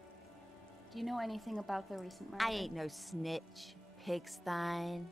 Do you know anything about the recent murder? I ain't no snitch, pigstein.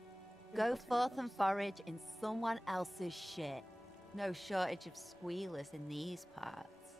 Go forth and forage in someone else's shit. No shortage of squealers in these parts.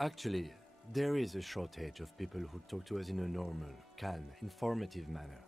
Actually, there is a shortage of people who talk to us in a normal, calm, informative manner.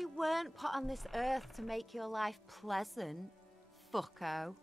We weren't put on this earth to make your life pleasant, fucko.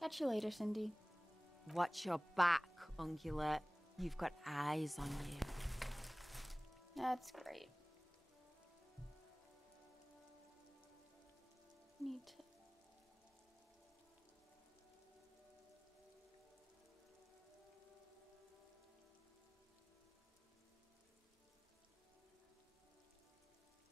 Catch you later, Cindy. Watch your back, ungulate. You've got eyes on you. That's great. Need to.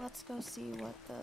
Let's go see what the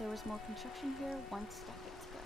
there was more construction here once decades ago.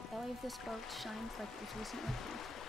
The belly of this boat shines like it was recently painted.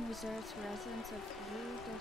Docking reserves residents of Rue de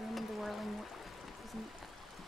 room the whirling isn't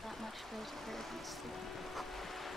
that much paradise sleep.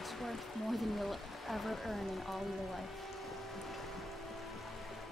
It's worth more than you'll ever earn in all your life.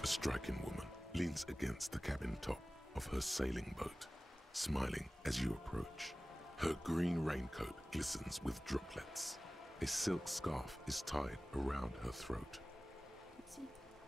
A striking woman leans against the cabin top of her sailing boat, smiling as you approach. Her green raincoat glistens with droplets. A silk scarf is tied around her throat.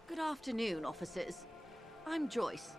Good afternoon, officers. I'm Joyce.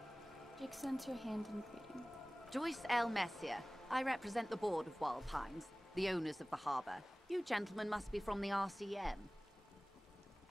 She extends her hand in greeting. Joyce L. Messier. I represent the board of Wild Pines, the owners of the harbour. You gentlemen must be from the RCM.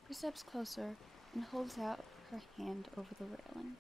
She steps closer and holds out her hand over the railing.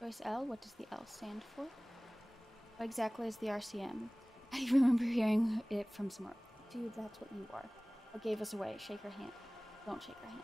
Joyce L, what does the L stand for? What exactly is the RCM? I remember hearing it from somewhere. Dude, that's what you are. What gave us away? Shake her hand. Don't shake her hand.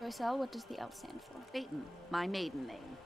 Joyce what does the L stand for? Leighton, my maiden name.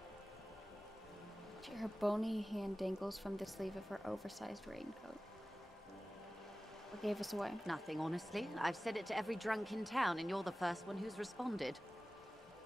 Her bony hand dangles from the sleeve of her oversized raincoat. What gave us away? Nothing, honestly. I've said it to every drunk in town, and you're the first one who's responded.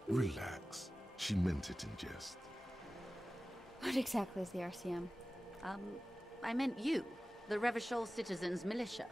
Relax. She meant it in jest. What exactly is the RCM? Um, I meant you, the Revachol Citizens Militia,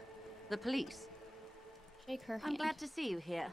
the police. Shake her hand. I'm glad to see you here.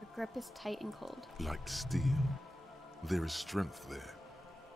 Her grip is tight and cold. Like steel. There is strength there.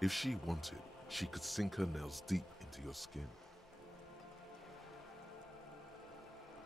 If she wanted, she could sink her nails deep into your skin.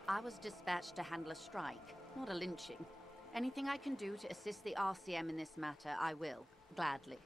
I was dispatched to handle a strike, not a lynching. Anything I can do to assist the RCM in this matter, I will, gladly.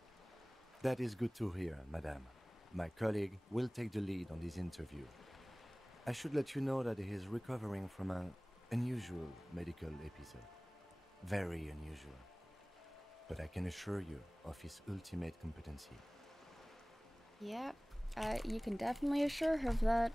That is good to hear, madame. My colleague will take the lead on this interview. I should let you know that he is recovering from an unusual medical episode. Very unusual. But I can assure you of his ultimate competency. Yeah, uh, you can definitely assure her of that.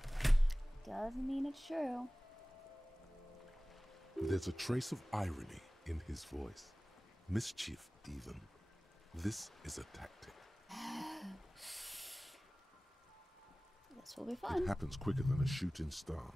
Doesn't mean it's true. There's a trace of irony in his voice. Mischief, even. This is a tactic. This will be It happens quicker than a shooting star.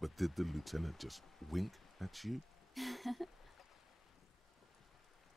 But did the lieutenant just wink at you?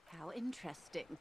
How interesting.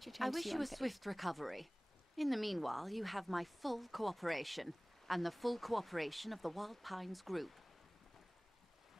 She I wish you a on swift recovery. In the meanwhile, you have my full cooperation, and the full cooperation of the Wild Pines Group.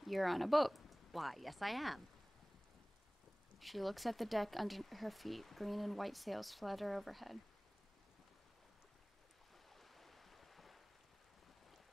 You're on a boat. Why, yes, I am. She looks at the deck under her feet. Green and white sails flutter overhead.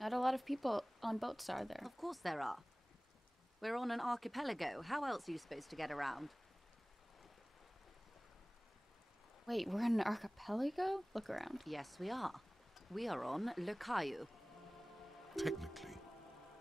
Not a lot of people on boats are there. Of course there are. We're on an archipelago. How else are you supposed to get around? Wait, we're in an archipelago? Look around. Yes, we are. We are on Le Caillou. Technically,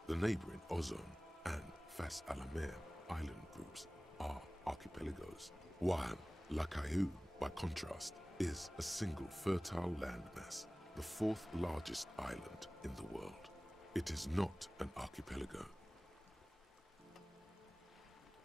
the neighboring Ozonne and Fas Alamer island groups are archipelagos, while La Caillou, by contrast, is a single fertile landmass, the fourth largest island in the world. It is not an archipelago.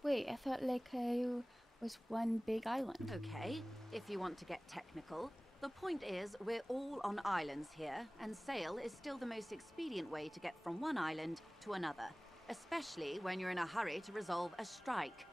Wait, I thought Le Caillou was one big island. Okay, if you want to get technical. The point is, we're all on islands here, and sail is still the most expedient way to get from one island to another, especially when you're in a hurry to resolve a strike.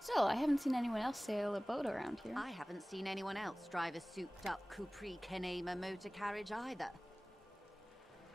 Still, I haven't seen anyone else sail a boat around here. I haven't seen anyone else drive a souped up Coupris Kineema motor carriage either.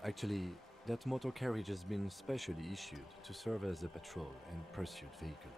Actually, that motor carriage has been specially issued to serve as a patrol and pursuit vehicle.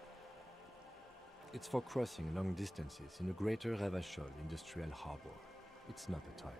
It's for crossing long distances in the greater Revachol industrial harbor. It's not a toy.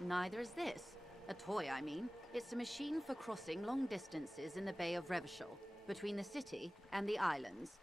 Neither is this. A toy, I mean. It's a machine for crossing long distances in the Bay of Revachol, between the city and the islands.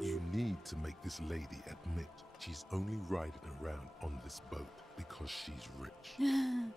You need to make this lady admit she's only riding around on this boat because she's rich.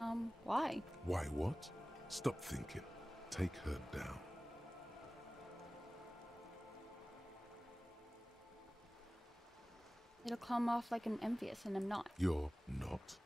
um, why? Why what? Stop thinking. Take her down. It'll come off like I'm envious, and I'm not. You're not?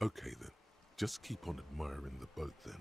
Okay then. Just keep on admiring the boat then,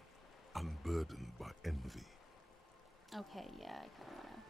unburdened by envy. Okay, yeah, I kind of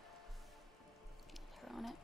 get her on it.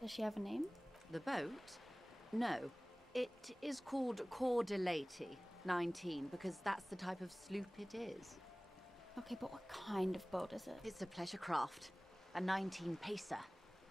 Does she have a name? The boat? No. It is called Cordelati 19 because that's the type of sloop it is. Okay, but what kind of boat is it? It's a pleasure craft, a 19 pacer.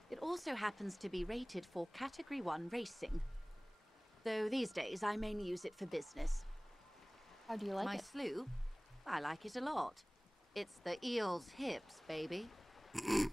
It also happens to be rated for Category 1 racing. Though these days I mainly use it for business. How do you like My it? sloop? I like it a lot. It's the eel's hips, baby.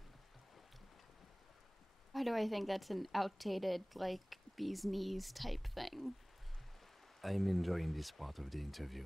Why do I think that's an outdated, like, bee's knees type thing? I'm enjoying this part of the interview.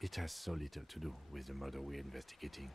It has so little to do with the murder we're investigating.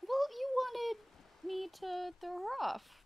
Well, you wanted me to throw her off.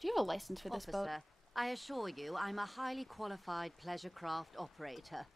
Do you have a license for this boat? I assure you, I'm a highly qualified pleasure craft operator.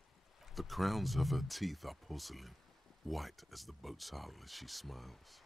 The crowns of her teeth are porcelain, white as the boat's hull as she smiles.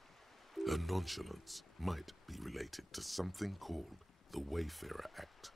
Her nonchalance might be related to something called the Wayfarer Act,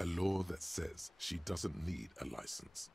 a law that says she doesn't need a license.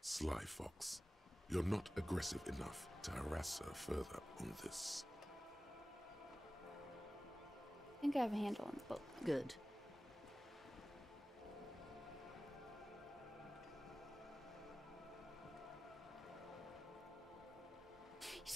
Sly Fox, you're not aggressive enough to harass her further on this. I think I have a handle on the boat. Good.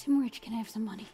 You seem rich. Can I have some money?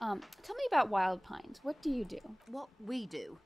Um, tell me about Wild Pines. What do you do? What we do.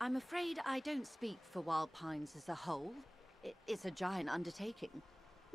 I'm afraid I don't speak for Wild Pines as a whole. It, it's a giant undertaking.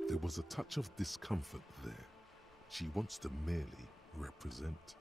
There was a touch of discomfort there. She wants to merely represent.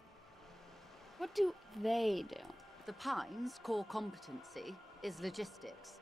What do they do? The Pines' core competency is logistics.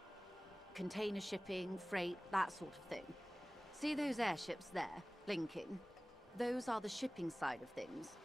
Container shipping, freight, that sort of thing. See those airships there, blinking? Those are the shipping side of things.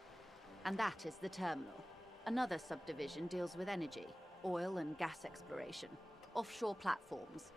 And that is the terminal. Another subdivision deals with energy, oil and gas exploration, offshore platforms.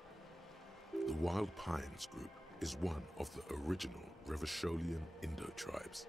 The Wild Pines Group is one of the original Revacholian Indo tribes.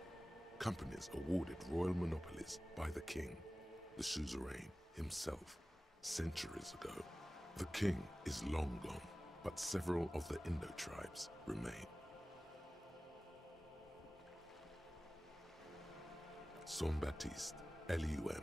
Companies awarded royal monopolies by the king, the suzerain himself, centuries ago. The king is long gone, but several of the Indo tribes remain. Son Baptiste, LUM,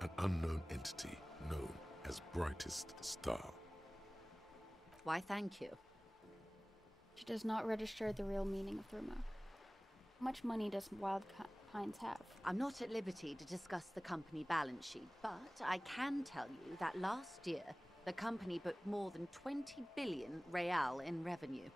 an unknown entity known as Brightest Star. Why, thank you. She does not register the real meaning of Thruma. How much money does Wild Ki- Pines have? I'm not at liberty to discuss the company balance sheet, but I can tell you that last year the company booked more than 20 billion real in revenue.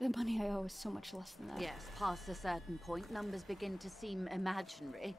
The money I owe is so much less than that. Yes, past a certain point, numbers begin to seem imaginary,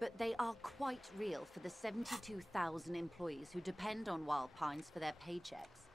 but they are quite real for the 72,000 employees who depend on Wild Pines for their paychecks.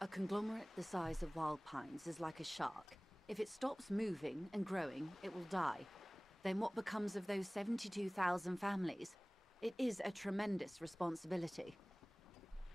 A conglomerate the size of Wild Pines is like a shark. If it stops moving and growing, it will die. Then what becomes of those 72,000 families? It is a tremendous responsibility.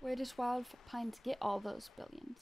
Where does Wild Pines get all those billions?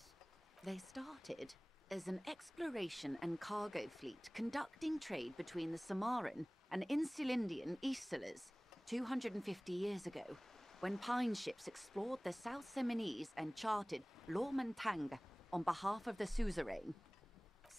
They started as an exploration and cargo fleet conducting trade between the Samaran and Insulindian Isolas 250 years ago, when pine ships explored the South Seminese and charted Lomantang on behalf of the suzerain.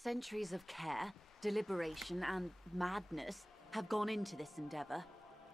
Centuries of care, deliberation, and madness have gone into this endeavor.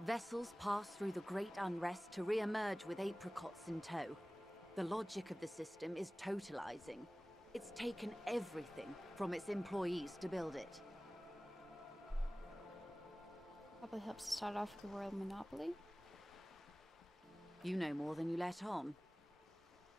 Vessels pass through the great unrest to re-emerge with apricots in tow. The logic of the system is totalizing. It's taken everything from its employees to build it. Probably helps to start off with the royal monopoly. You know more than you let on.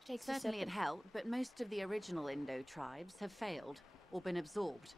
Takes Certainly it helped, but most of the original Indo tribes have failed or been absorbed.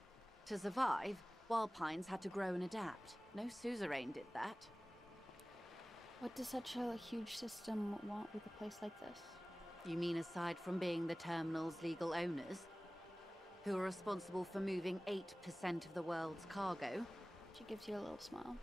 To survive, Wild Pines had to grow and adapt. No suzerain did that. What does such a huge system want with a place like this? You mean aside from being the terminal's legal owners? Who are responsible for moving 8% of the world's cargo? She gives you a little smile.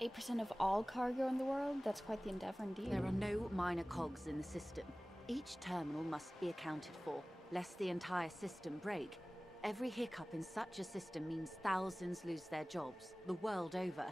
Eight percent of all cargo in the world? That's quite the endeavor indeed. There are no minor cogs in the system. Each terminal must be accounted for, lest the entire system break. Every hiccup in such a system means thousands lose their jobs, the world over.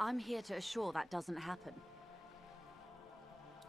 I'm here to assure that doesn't happen.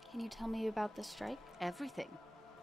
Can you tell me about the strike? Everything.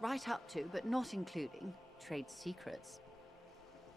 Right up to, but not including, trade secrets.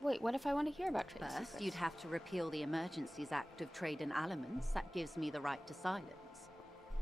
Wait, what if I want to hear about trade First, secrets? you'd have to repeal the Emergencies Act of Trade and Aliments. That gives me the right to silence.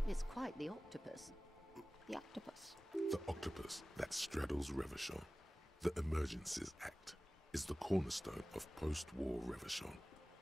It's quite the octopus. The octopus. The octopus that straddles Revachol, the Emergencies Act, is the cornerstone of post-war Revachol,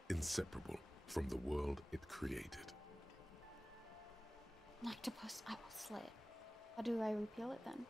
inseparable from the world it created. An octopus, I will slay it. How do I repeal it then?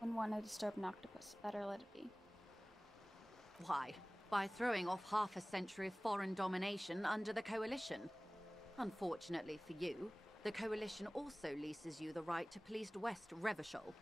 Wouldn't want to disturb an octopus. Better let it be. Why? By throwing off half a century of foreign domination under the coalition. Unfortunately for you, the Coalition also leases you the right to police West Revachol.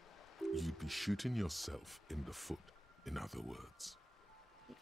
You'd be shooting yourself in the foot, in other words.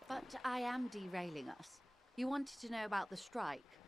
But I am derailing us. You wanted to know about the strike.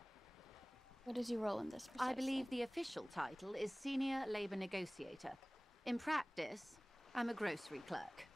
What is your role in this? I believe the official title is Senior Labour Negotiator. In practice, I'm a grocery clerk.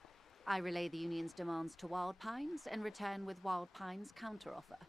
I relay the union's demands to Wild Pines and return with Wild Pines' counteroffer.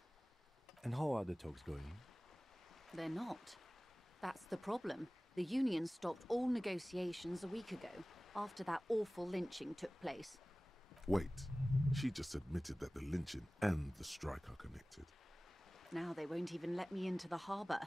And how are the talks going? They're not. That's the problem. The union stopped all negotiations a week ago, after that awful lynching took place. Wait, she just admitted that the lynching and the strike are connected. Now they won't even let me into the harbour.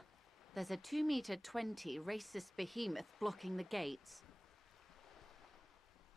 There's a 2 metre 20 racist behemoth blocking the gates.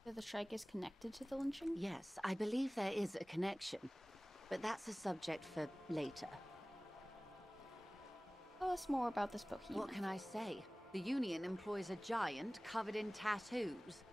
So the strike is connected to the lynching? Yes, I believe there is a connection. But that's a subject for later. Tell us more about this behemoth. What can I say? The Union employs a giant covered in tattoos.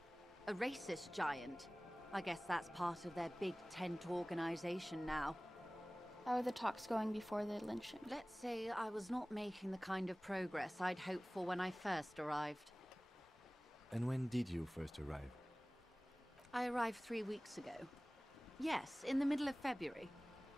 A racist giant. I guess that's part of their big tent organization now. How are the talks going before the lynching? Let's say I was not making the kind of progress I'd hoped for when I first arrived. And when did you first arrive? I arrived three weeks ago. Yes, in the middle of February.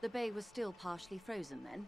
The bay was still partially frozen then.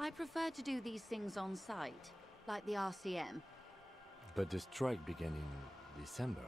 I prefer to do these things on site, like the RCM. But the strike began in December.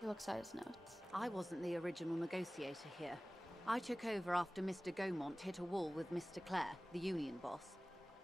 He looks at his notes. I wasn't the original negotiator here. I took over after Mr. Gaumont hit a wall with Mr. Claire, the union boss.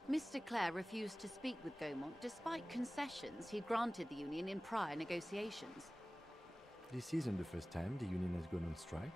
Mr. Claire refused to speak with Gaumont despite concessions he'd granted the union in prior negotiations. This isn't the first time the union has gone on strike.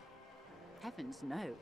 Heavens no.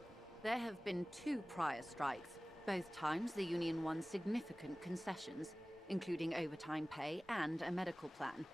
There have been two prior strikes. Both times the union won significant concessions, including overtime pay and a medical plan.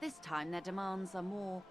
This time their demands are more,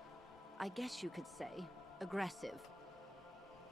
I guess you could say, aggressive.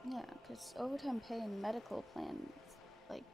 Yeah, because overtime pay and medical plans, like,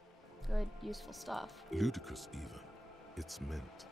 good, useful stuff. Ludicrous, even. It's meant.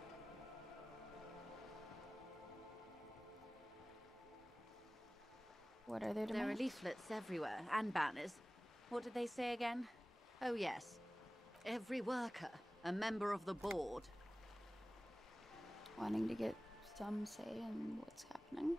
What are their demands? There are leaflets everywhere and banners. What did they say again? Oh, yes. Every worker, a member of the board. Wanting to get some say in what's happening.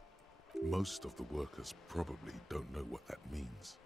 Most of the workers probably don't know what that means.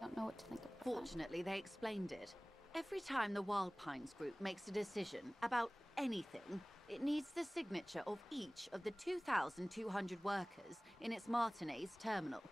Don't know what to think of. Fortunately, they explained it. Every time the Wild Pines group makes a decision about anything, it needs the signature of each of the 2,200 workers in its Martinaise terminal.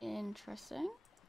Interesting.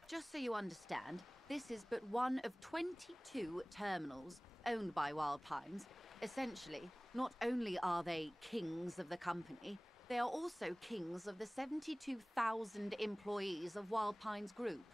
Just so you understand, this is but one of 22 terminals owned by Wild Pines. Essentially, not only are they kings of the company, they are also kings of the 72,000 employees of Wild Pines Group.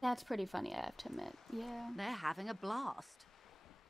That's pretty funny, I have to admit. Yeah. They're having a blast.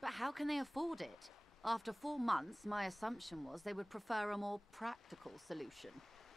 But how can they afford it? After four months, my assumption was they would prefer a more practical solution.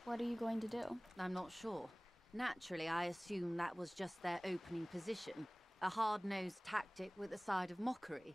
What are you going to do? I'm not sure. Naturally, I assume that was just their opening position, a hard nosed tactic with a side of mockery.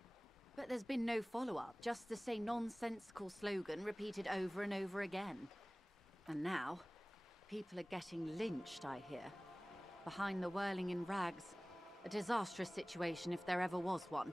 But there's been no follow up, just the same nonsensical slogan repeated over and over again. And now, people are getting lynched, I hear. Behind the Whirling-in-Rags, a disastrous situation if there ever was one.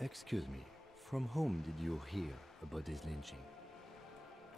Excuse me, from whom did you hear about this lynching?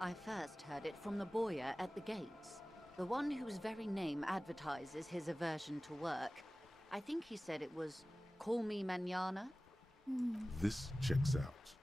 I first heard it from the boyer at the gates, the one whose very name advertises his aversion to work. I think he said it was Call Me Manana. This checks out.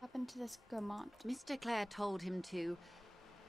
What happened to this Gaumont? Mr. Claire told him to.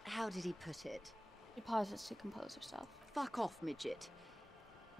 How did he put it? She pauses to compose herself. Fuck off, midget.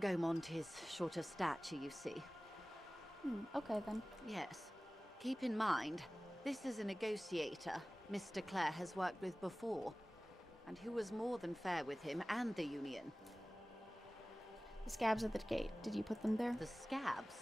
Gaumont is short of stature, you see. Hmm, okay then. Yes. Keep in mind, this is a negotiator Mr. Claire has worked with before, and who was more than fair with him and the Union. The scabs at the gate, did you put them there? The scabs?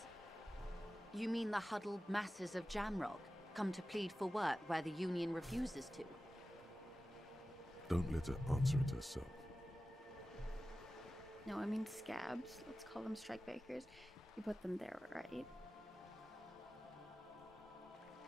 You mean the huddled masses of Jamrock, come to plead for work where the Union refuses to? Don't let her answer it herself. No, I mean scabs. Let's call them strikebreakers. You put them there, right?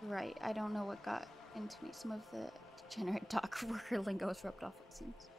Right. I don't know what got into me. Some of the degenerate dock worker lingo is rubbed off, it seems.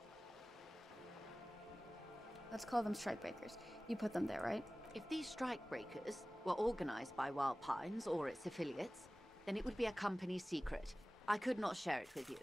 Let's call them strikebreakers. You put them there, right? If these strikebreakers were organized by Wild Pines or its affiliates, then it would be a company secret. I could not share it with you.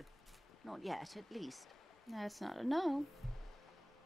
Not yet, at least. That's not a no.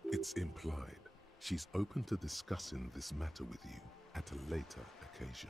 It's implied. She's open to discussing this matter with you at a later occasion.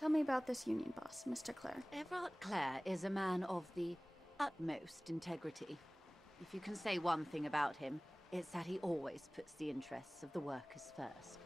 Tell me about this union boss, Mr. Claire. Evrart Claire is a man of the utmost integrity. If you can say one thing about him, it's that he always puts the interests of the workers first.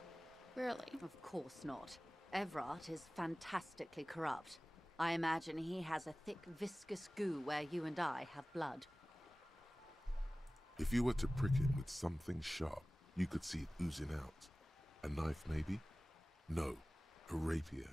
Really? Of course not. Evrart is fantastically corrupt. I imagine he has a thick, viscous goo where you and I have blood. If you were to prick him with something sharp, you could see it oozing out. A knife, maybe? No, a rapier.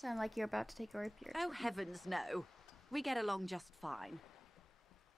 Sound like you're about to take a rapier. Oh, heavens, no. We get along just fine.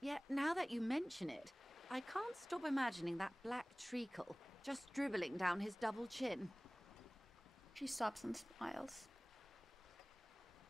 Yet, now that you mention it, I can't stop imagining that black treacle just dribbling down his double chin. She stops and smiles.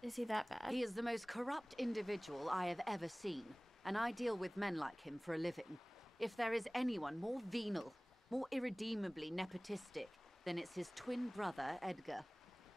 Is he that bad? He is the most corrupt individual I have ever seen, and I deal with men like him for a living. If there is anyone more venal, more irredeemably nepotistic, then it's his twin brother, Edgar.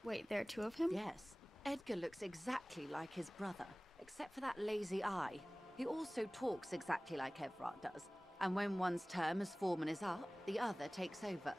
Wait, there are two of him? Yes. Edgar looks exactly like his brother, except for that lazy eye. He also talks exactly like Evrart does, and when one's term as foreman is up, the other takes over.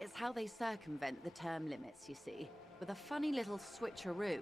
It's how they circumvent the term limits, you see, with a funny little switcheroo.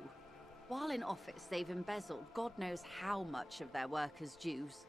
While in office, they've embezzled God knows how much of their workers' dues.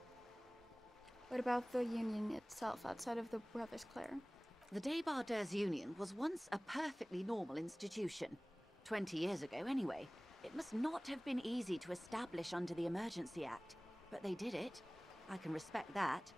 What about the union itself outside of the Brothers Claire? The Débardeurs Union was once a perfectly normal institution. Twenty years ago, anyway. It must not have been easy to establish under the Emergency Act, but they did it. I can respect that.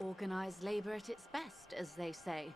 Organised labour at its best, as they say.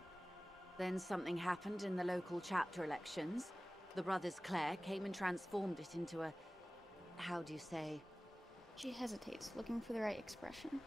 Then something happened in the local chapter elections. The Brothers Claire came and transformed it into a. How do you say? She hesitates, looking for the right expression.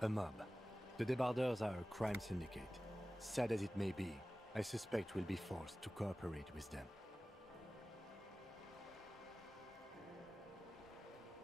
A mob. The Débardeurs are a crime syndicate. Sad as it may be, I suspect we'll be forced to cooperate with them.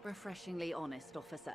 Refreshingly honest, officer.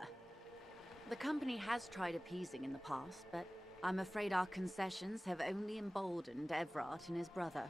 The company has tried appeasing in the past, but I'm afraid our concessions have only emboldened Evrart and his brother.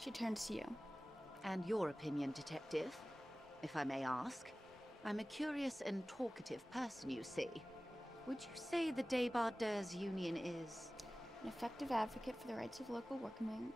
She turns to you. And your opinion, Detective? If I may ask. I'm a curious and talkative person, you see. Would you say the Débardeurs Union is... An effective advocate for the rights of local workmen.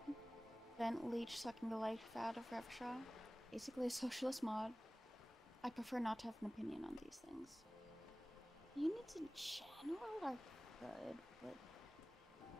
Bent leech sucking the life out of Revachol. Basically a socialist mod. I prefer not to have an opinion on these things. Unions in general are good, but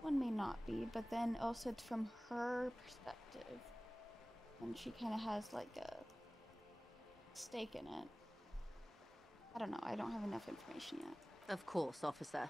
one may not be. But then also it's from her perspective. And she kind of has like a stake in it. I don't know. I don't have enough information yet. Of course, officer.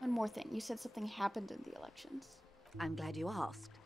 One more thing. You said something happened in the elections. I'm glad you asked.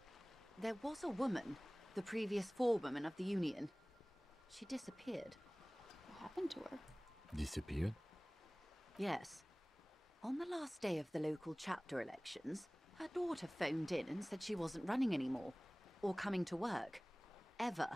There was a woman, the previous forewoman of the Union. She disappeared. What happened to her? Disappeared? Yes. On the last day of the local chapter elections, her daughter phoned in and said she wasn't running anymore. Or coming to work. Ever.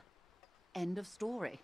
End of story.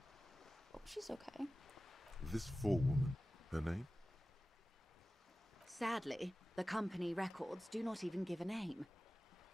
Oh, she's okay. This forewoman, her name? Sadly, the company records do not even give a name.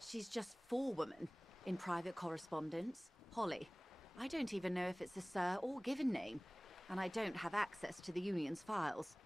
She's just forewoman in private correspondence, Polly. I don't even know if it's a sir or given name, and I don't have access to the union's files.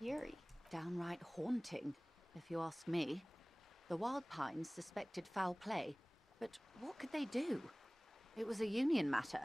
Eerie. Downright haunting, if you ask me. The Wild Pines suspected foul play, but what could they do? It was a union matter.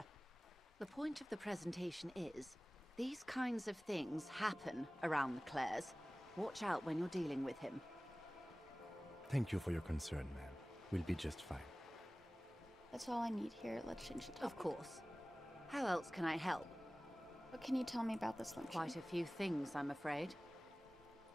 The point of the presentation is, these kinds of things happen around the Claires. Watch out when you're dealing with him. Thank you for your concern, ma'am. We'll be just fine. That's all I need here. Let's change the topic. Of course. How else can I help? What can you tell me about this luncheon? Quite a few things, I'm afraid.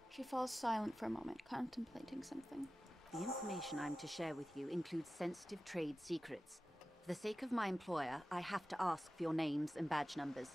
She falls silent for a moment, contemplating something. The information I'm to share with you includes sensitive trade secrets. For the sake of my employer, I have to ask for your names and badge numbers.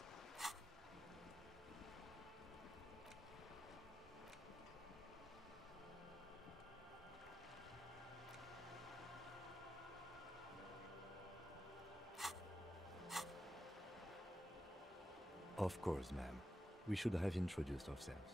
Of course, ma'am. We should have introduced ourselves.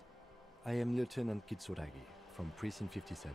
I am Lieutenant Kitsuragi from Precinct 57.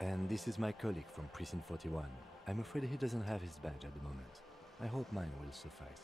And this is my colleague from Precinct 41. I'm afraid he doesn't have his badge at the moment. I hope mine will suffice.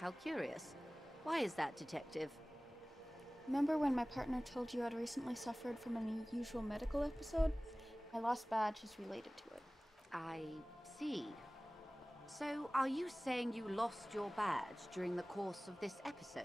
How curious. Why is that, Detective? Remember when my partner told you I'd recently suffered from an unusual medical episode? My lost badge is related to it. I see. So, are you saying you lost your badge during the course of this episode?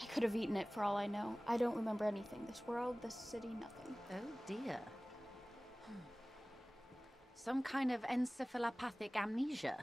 I could have eaten it for all I know. I don't remember anything. This world, this city, nothing. Oh dear. Hmm. Some kind of encephalopathic amnesia.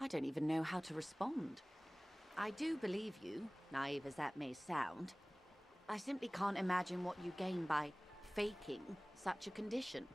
I don't even know how to respond. I do believe you, naive as that may sound. I simply can't imagine what you gain by faking such a condition.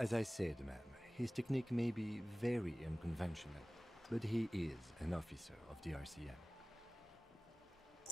As I said, ma'am, his technique may be very unconventional, but he is an officer of the RCM.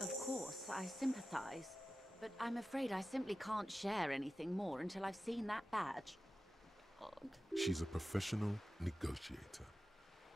Of course, I sympathize, but I'm afraid I simply can't share anything more until I've seen that badge. She's a professional negotiator.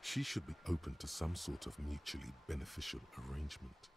She should be open to some sort of mutually beneficial arrangement.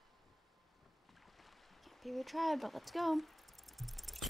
Can't be retried, but let's go.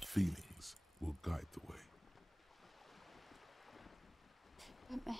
Feelings will guide the way. Um,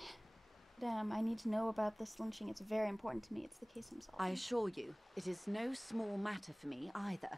Damn, I need to know about this lynching. It's very important to me. It's the case I'm solving. I assure you, it is no small matter for me either.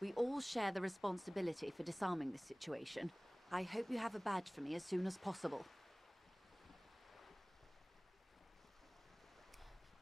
We all share the responsibility for disarming this situation. I hope you have a badge for me as soon as possible.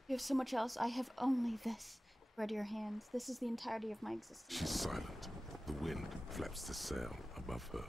You have so much else. I have only this. Spread your hands. This is the entirety of my existence. She's silent. The wind flaps the sail above her.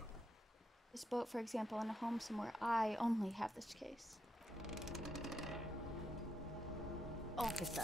This boat, for example, in a home somewhere. I only have this case. Oh, Officer.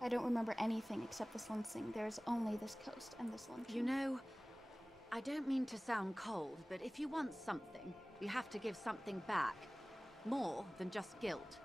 I don't remember anything except this lynching. There's only this coast and this lynching. You know, I don't mean to sound cold, but if you want something, you have to give something back. More than just guilt.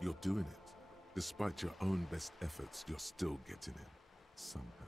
You're doing it. Despite your own best efforts, you're still getting it. Somehow.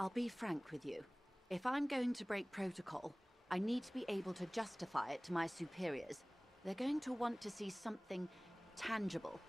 I'll be frank with you. If I'm going to break protocol, I need to be able to justify it to my superiors. They're going to want to see something tangible.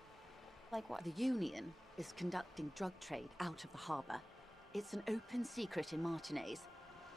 Like what? The Union is conducting drug trade out of the harbour. It's an open secret in Martinaise.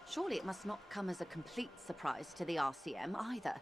Surely it must not come as a complete surprise to the RCM either.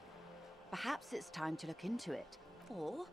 Perhaps it's time to look into it. Or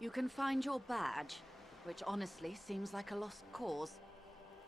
you can find your badge, which honestly seems like a lost cause.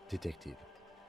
Detective,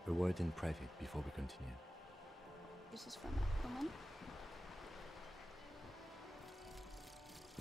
a word in private before we continue. This is from a woman.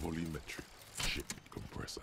Volumetric shit compressor.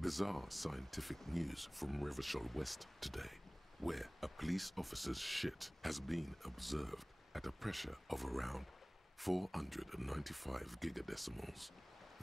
Bizarre scientific news from Revachol West today, where a police officer's shit has been observed at a pressure of around 495 gigadecimals.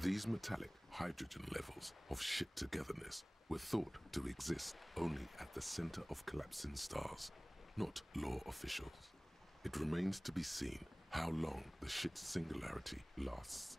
These metallic hydrogen levels of shit togetherness were thought to exist only at the center of collapsing stars, not law officials. It remains to be seen how long the shit singularity lasts.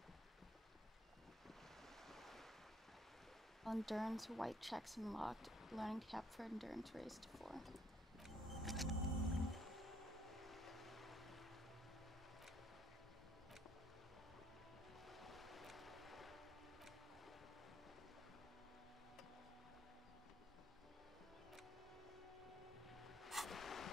Endurance, white checks unlocked. Learning cap for endurance raised to four.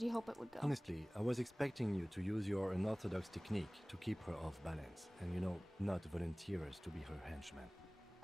Did you hope it would go? Honestly, I was expecting you to use your unorthodox technique to keep her off balance, and you know, not volunteers to be her henchmen.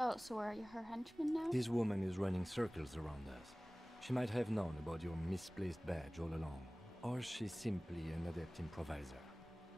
Oh, so are you her henchman now? This woman is running circles around us. She might have known about your misplaced badge all along, or she's simply an adept improviser.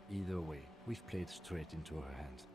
Either way, we've played straight into her hands.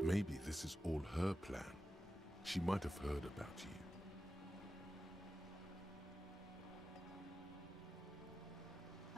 Maybe this is all her plan. She might have heard about you.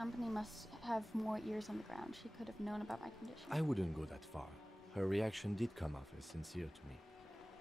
Company must have more ears on the ground. She could have known about my condition. I wouldn't go that far. Her reaction did come off as sincere to me.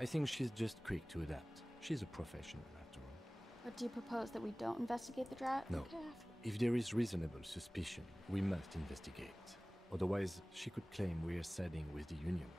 I think she's just quick to adapt. She's a professional, after all. But do you propose that we don't investigate the drat? No. Okay. If there is reasonable suspicion, we must investigate. Otherwise, she could claim we are siding with the Union,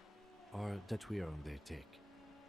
or that we are on their take.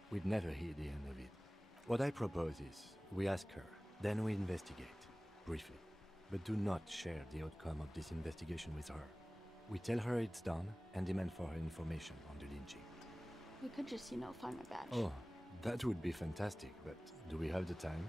we'd never hear the end of it. What I propose is we ask her, then we investigate, briefly. But do not share the outcome of this investigation with her. We tell her it's done and demand for her information on the lynching. We could just, you know, find my badge. Oh, that would be fantastic, but do we have the time?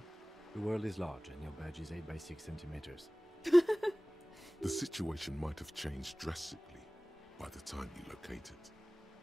The world is large and your badge is 8 by 6 centimeters. The situation might have changed drastically by the time you locate it.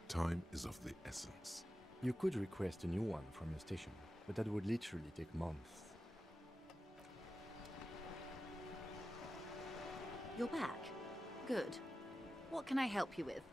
Time is of the essence. You could request a new one from your station, but that would literally take months. You're back. Good. What can I help you with?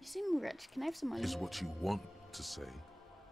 You seem rich. Can I have some money? Is what you want to say,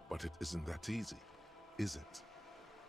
but it isn't that easy, is it?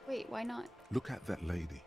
Wait, why not? Look at that lady.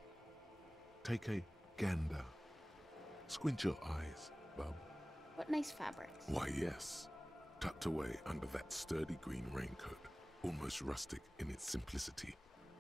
Take a gander. Squint your eyes, bub. What nice fabrics. Why, yes. Tucked away under that sturdy green raincoat, almost rustic in its simplicity,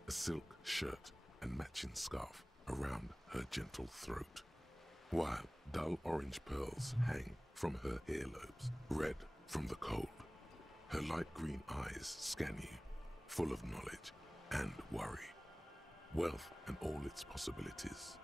a silk shirt and matching scarf around her gentle throat, while dull orange pearls hang from her earlobes, red from the cold. Her light green eyes scan you, full of knowledge and worry, wealth and all its possibilities.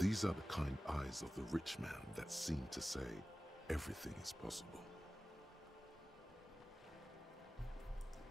These are the kind eyes of the rich man that seem to say everything is possible.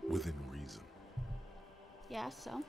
Within reason. Yeah, so?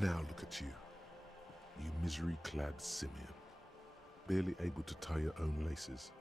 Now look at you. You misery clad simian. Barely able to tie your own laces.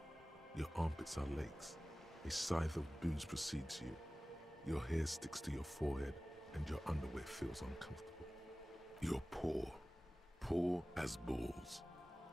Your armpits are lakes. A scythe of booze precedes you. Your hair sticks to your forehead and your underwear feels uncomfortable. You're poor. Poor as balls.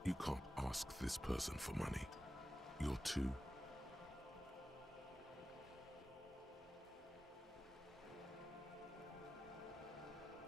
You can't ask this person for money. You're too.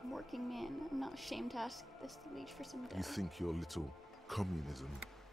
I'm working man. I'm not ashamed to ask this leech for some dough. You think your little communism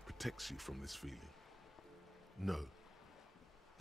protects you from this feeling? No.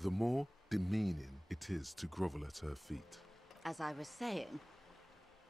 The more demeaning it is to grovel at her feet. As I was saying,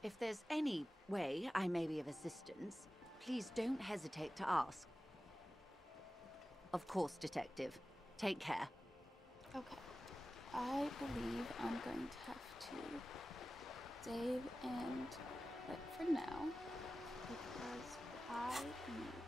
if there's any way I may be of assistance, please don't hesitate to ask. Of course, Detective. Take care. Okay. I believe I'm going to have to save and quit for now because I need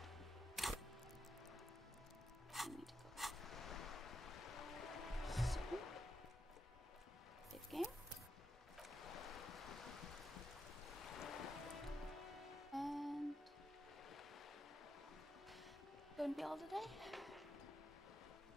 be all today.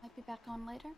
Might be back on later.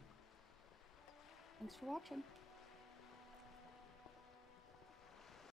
Thanks for watching.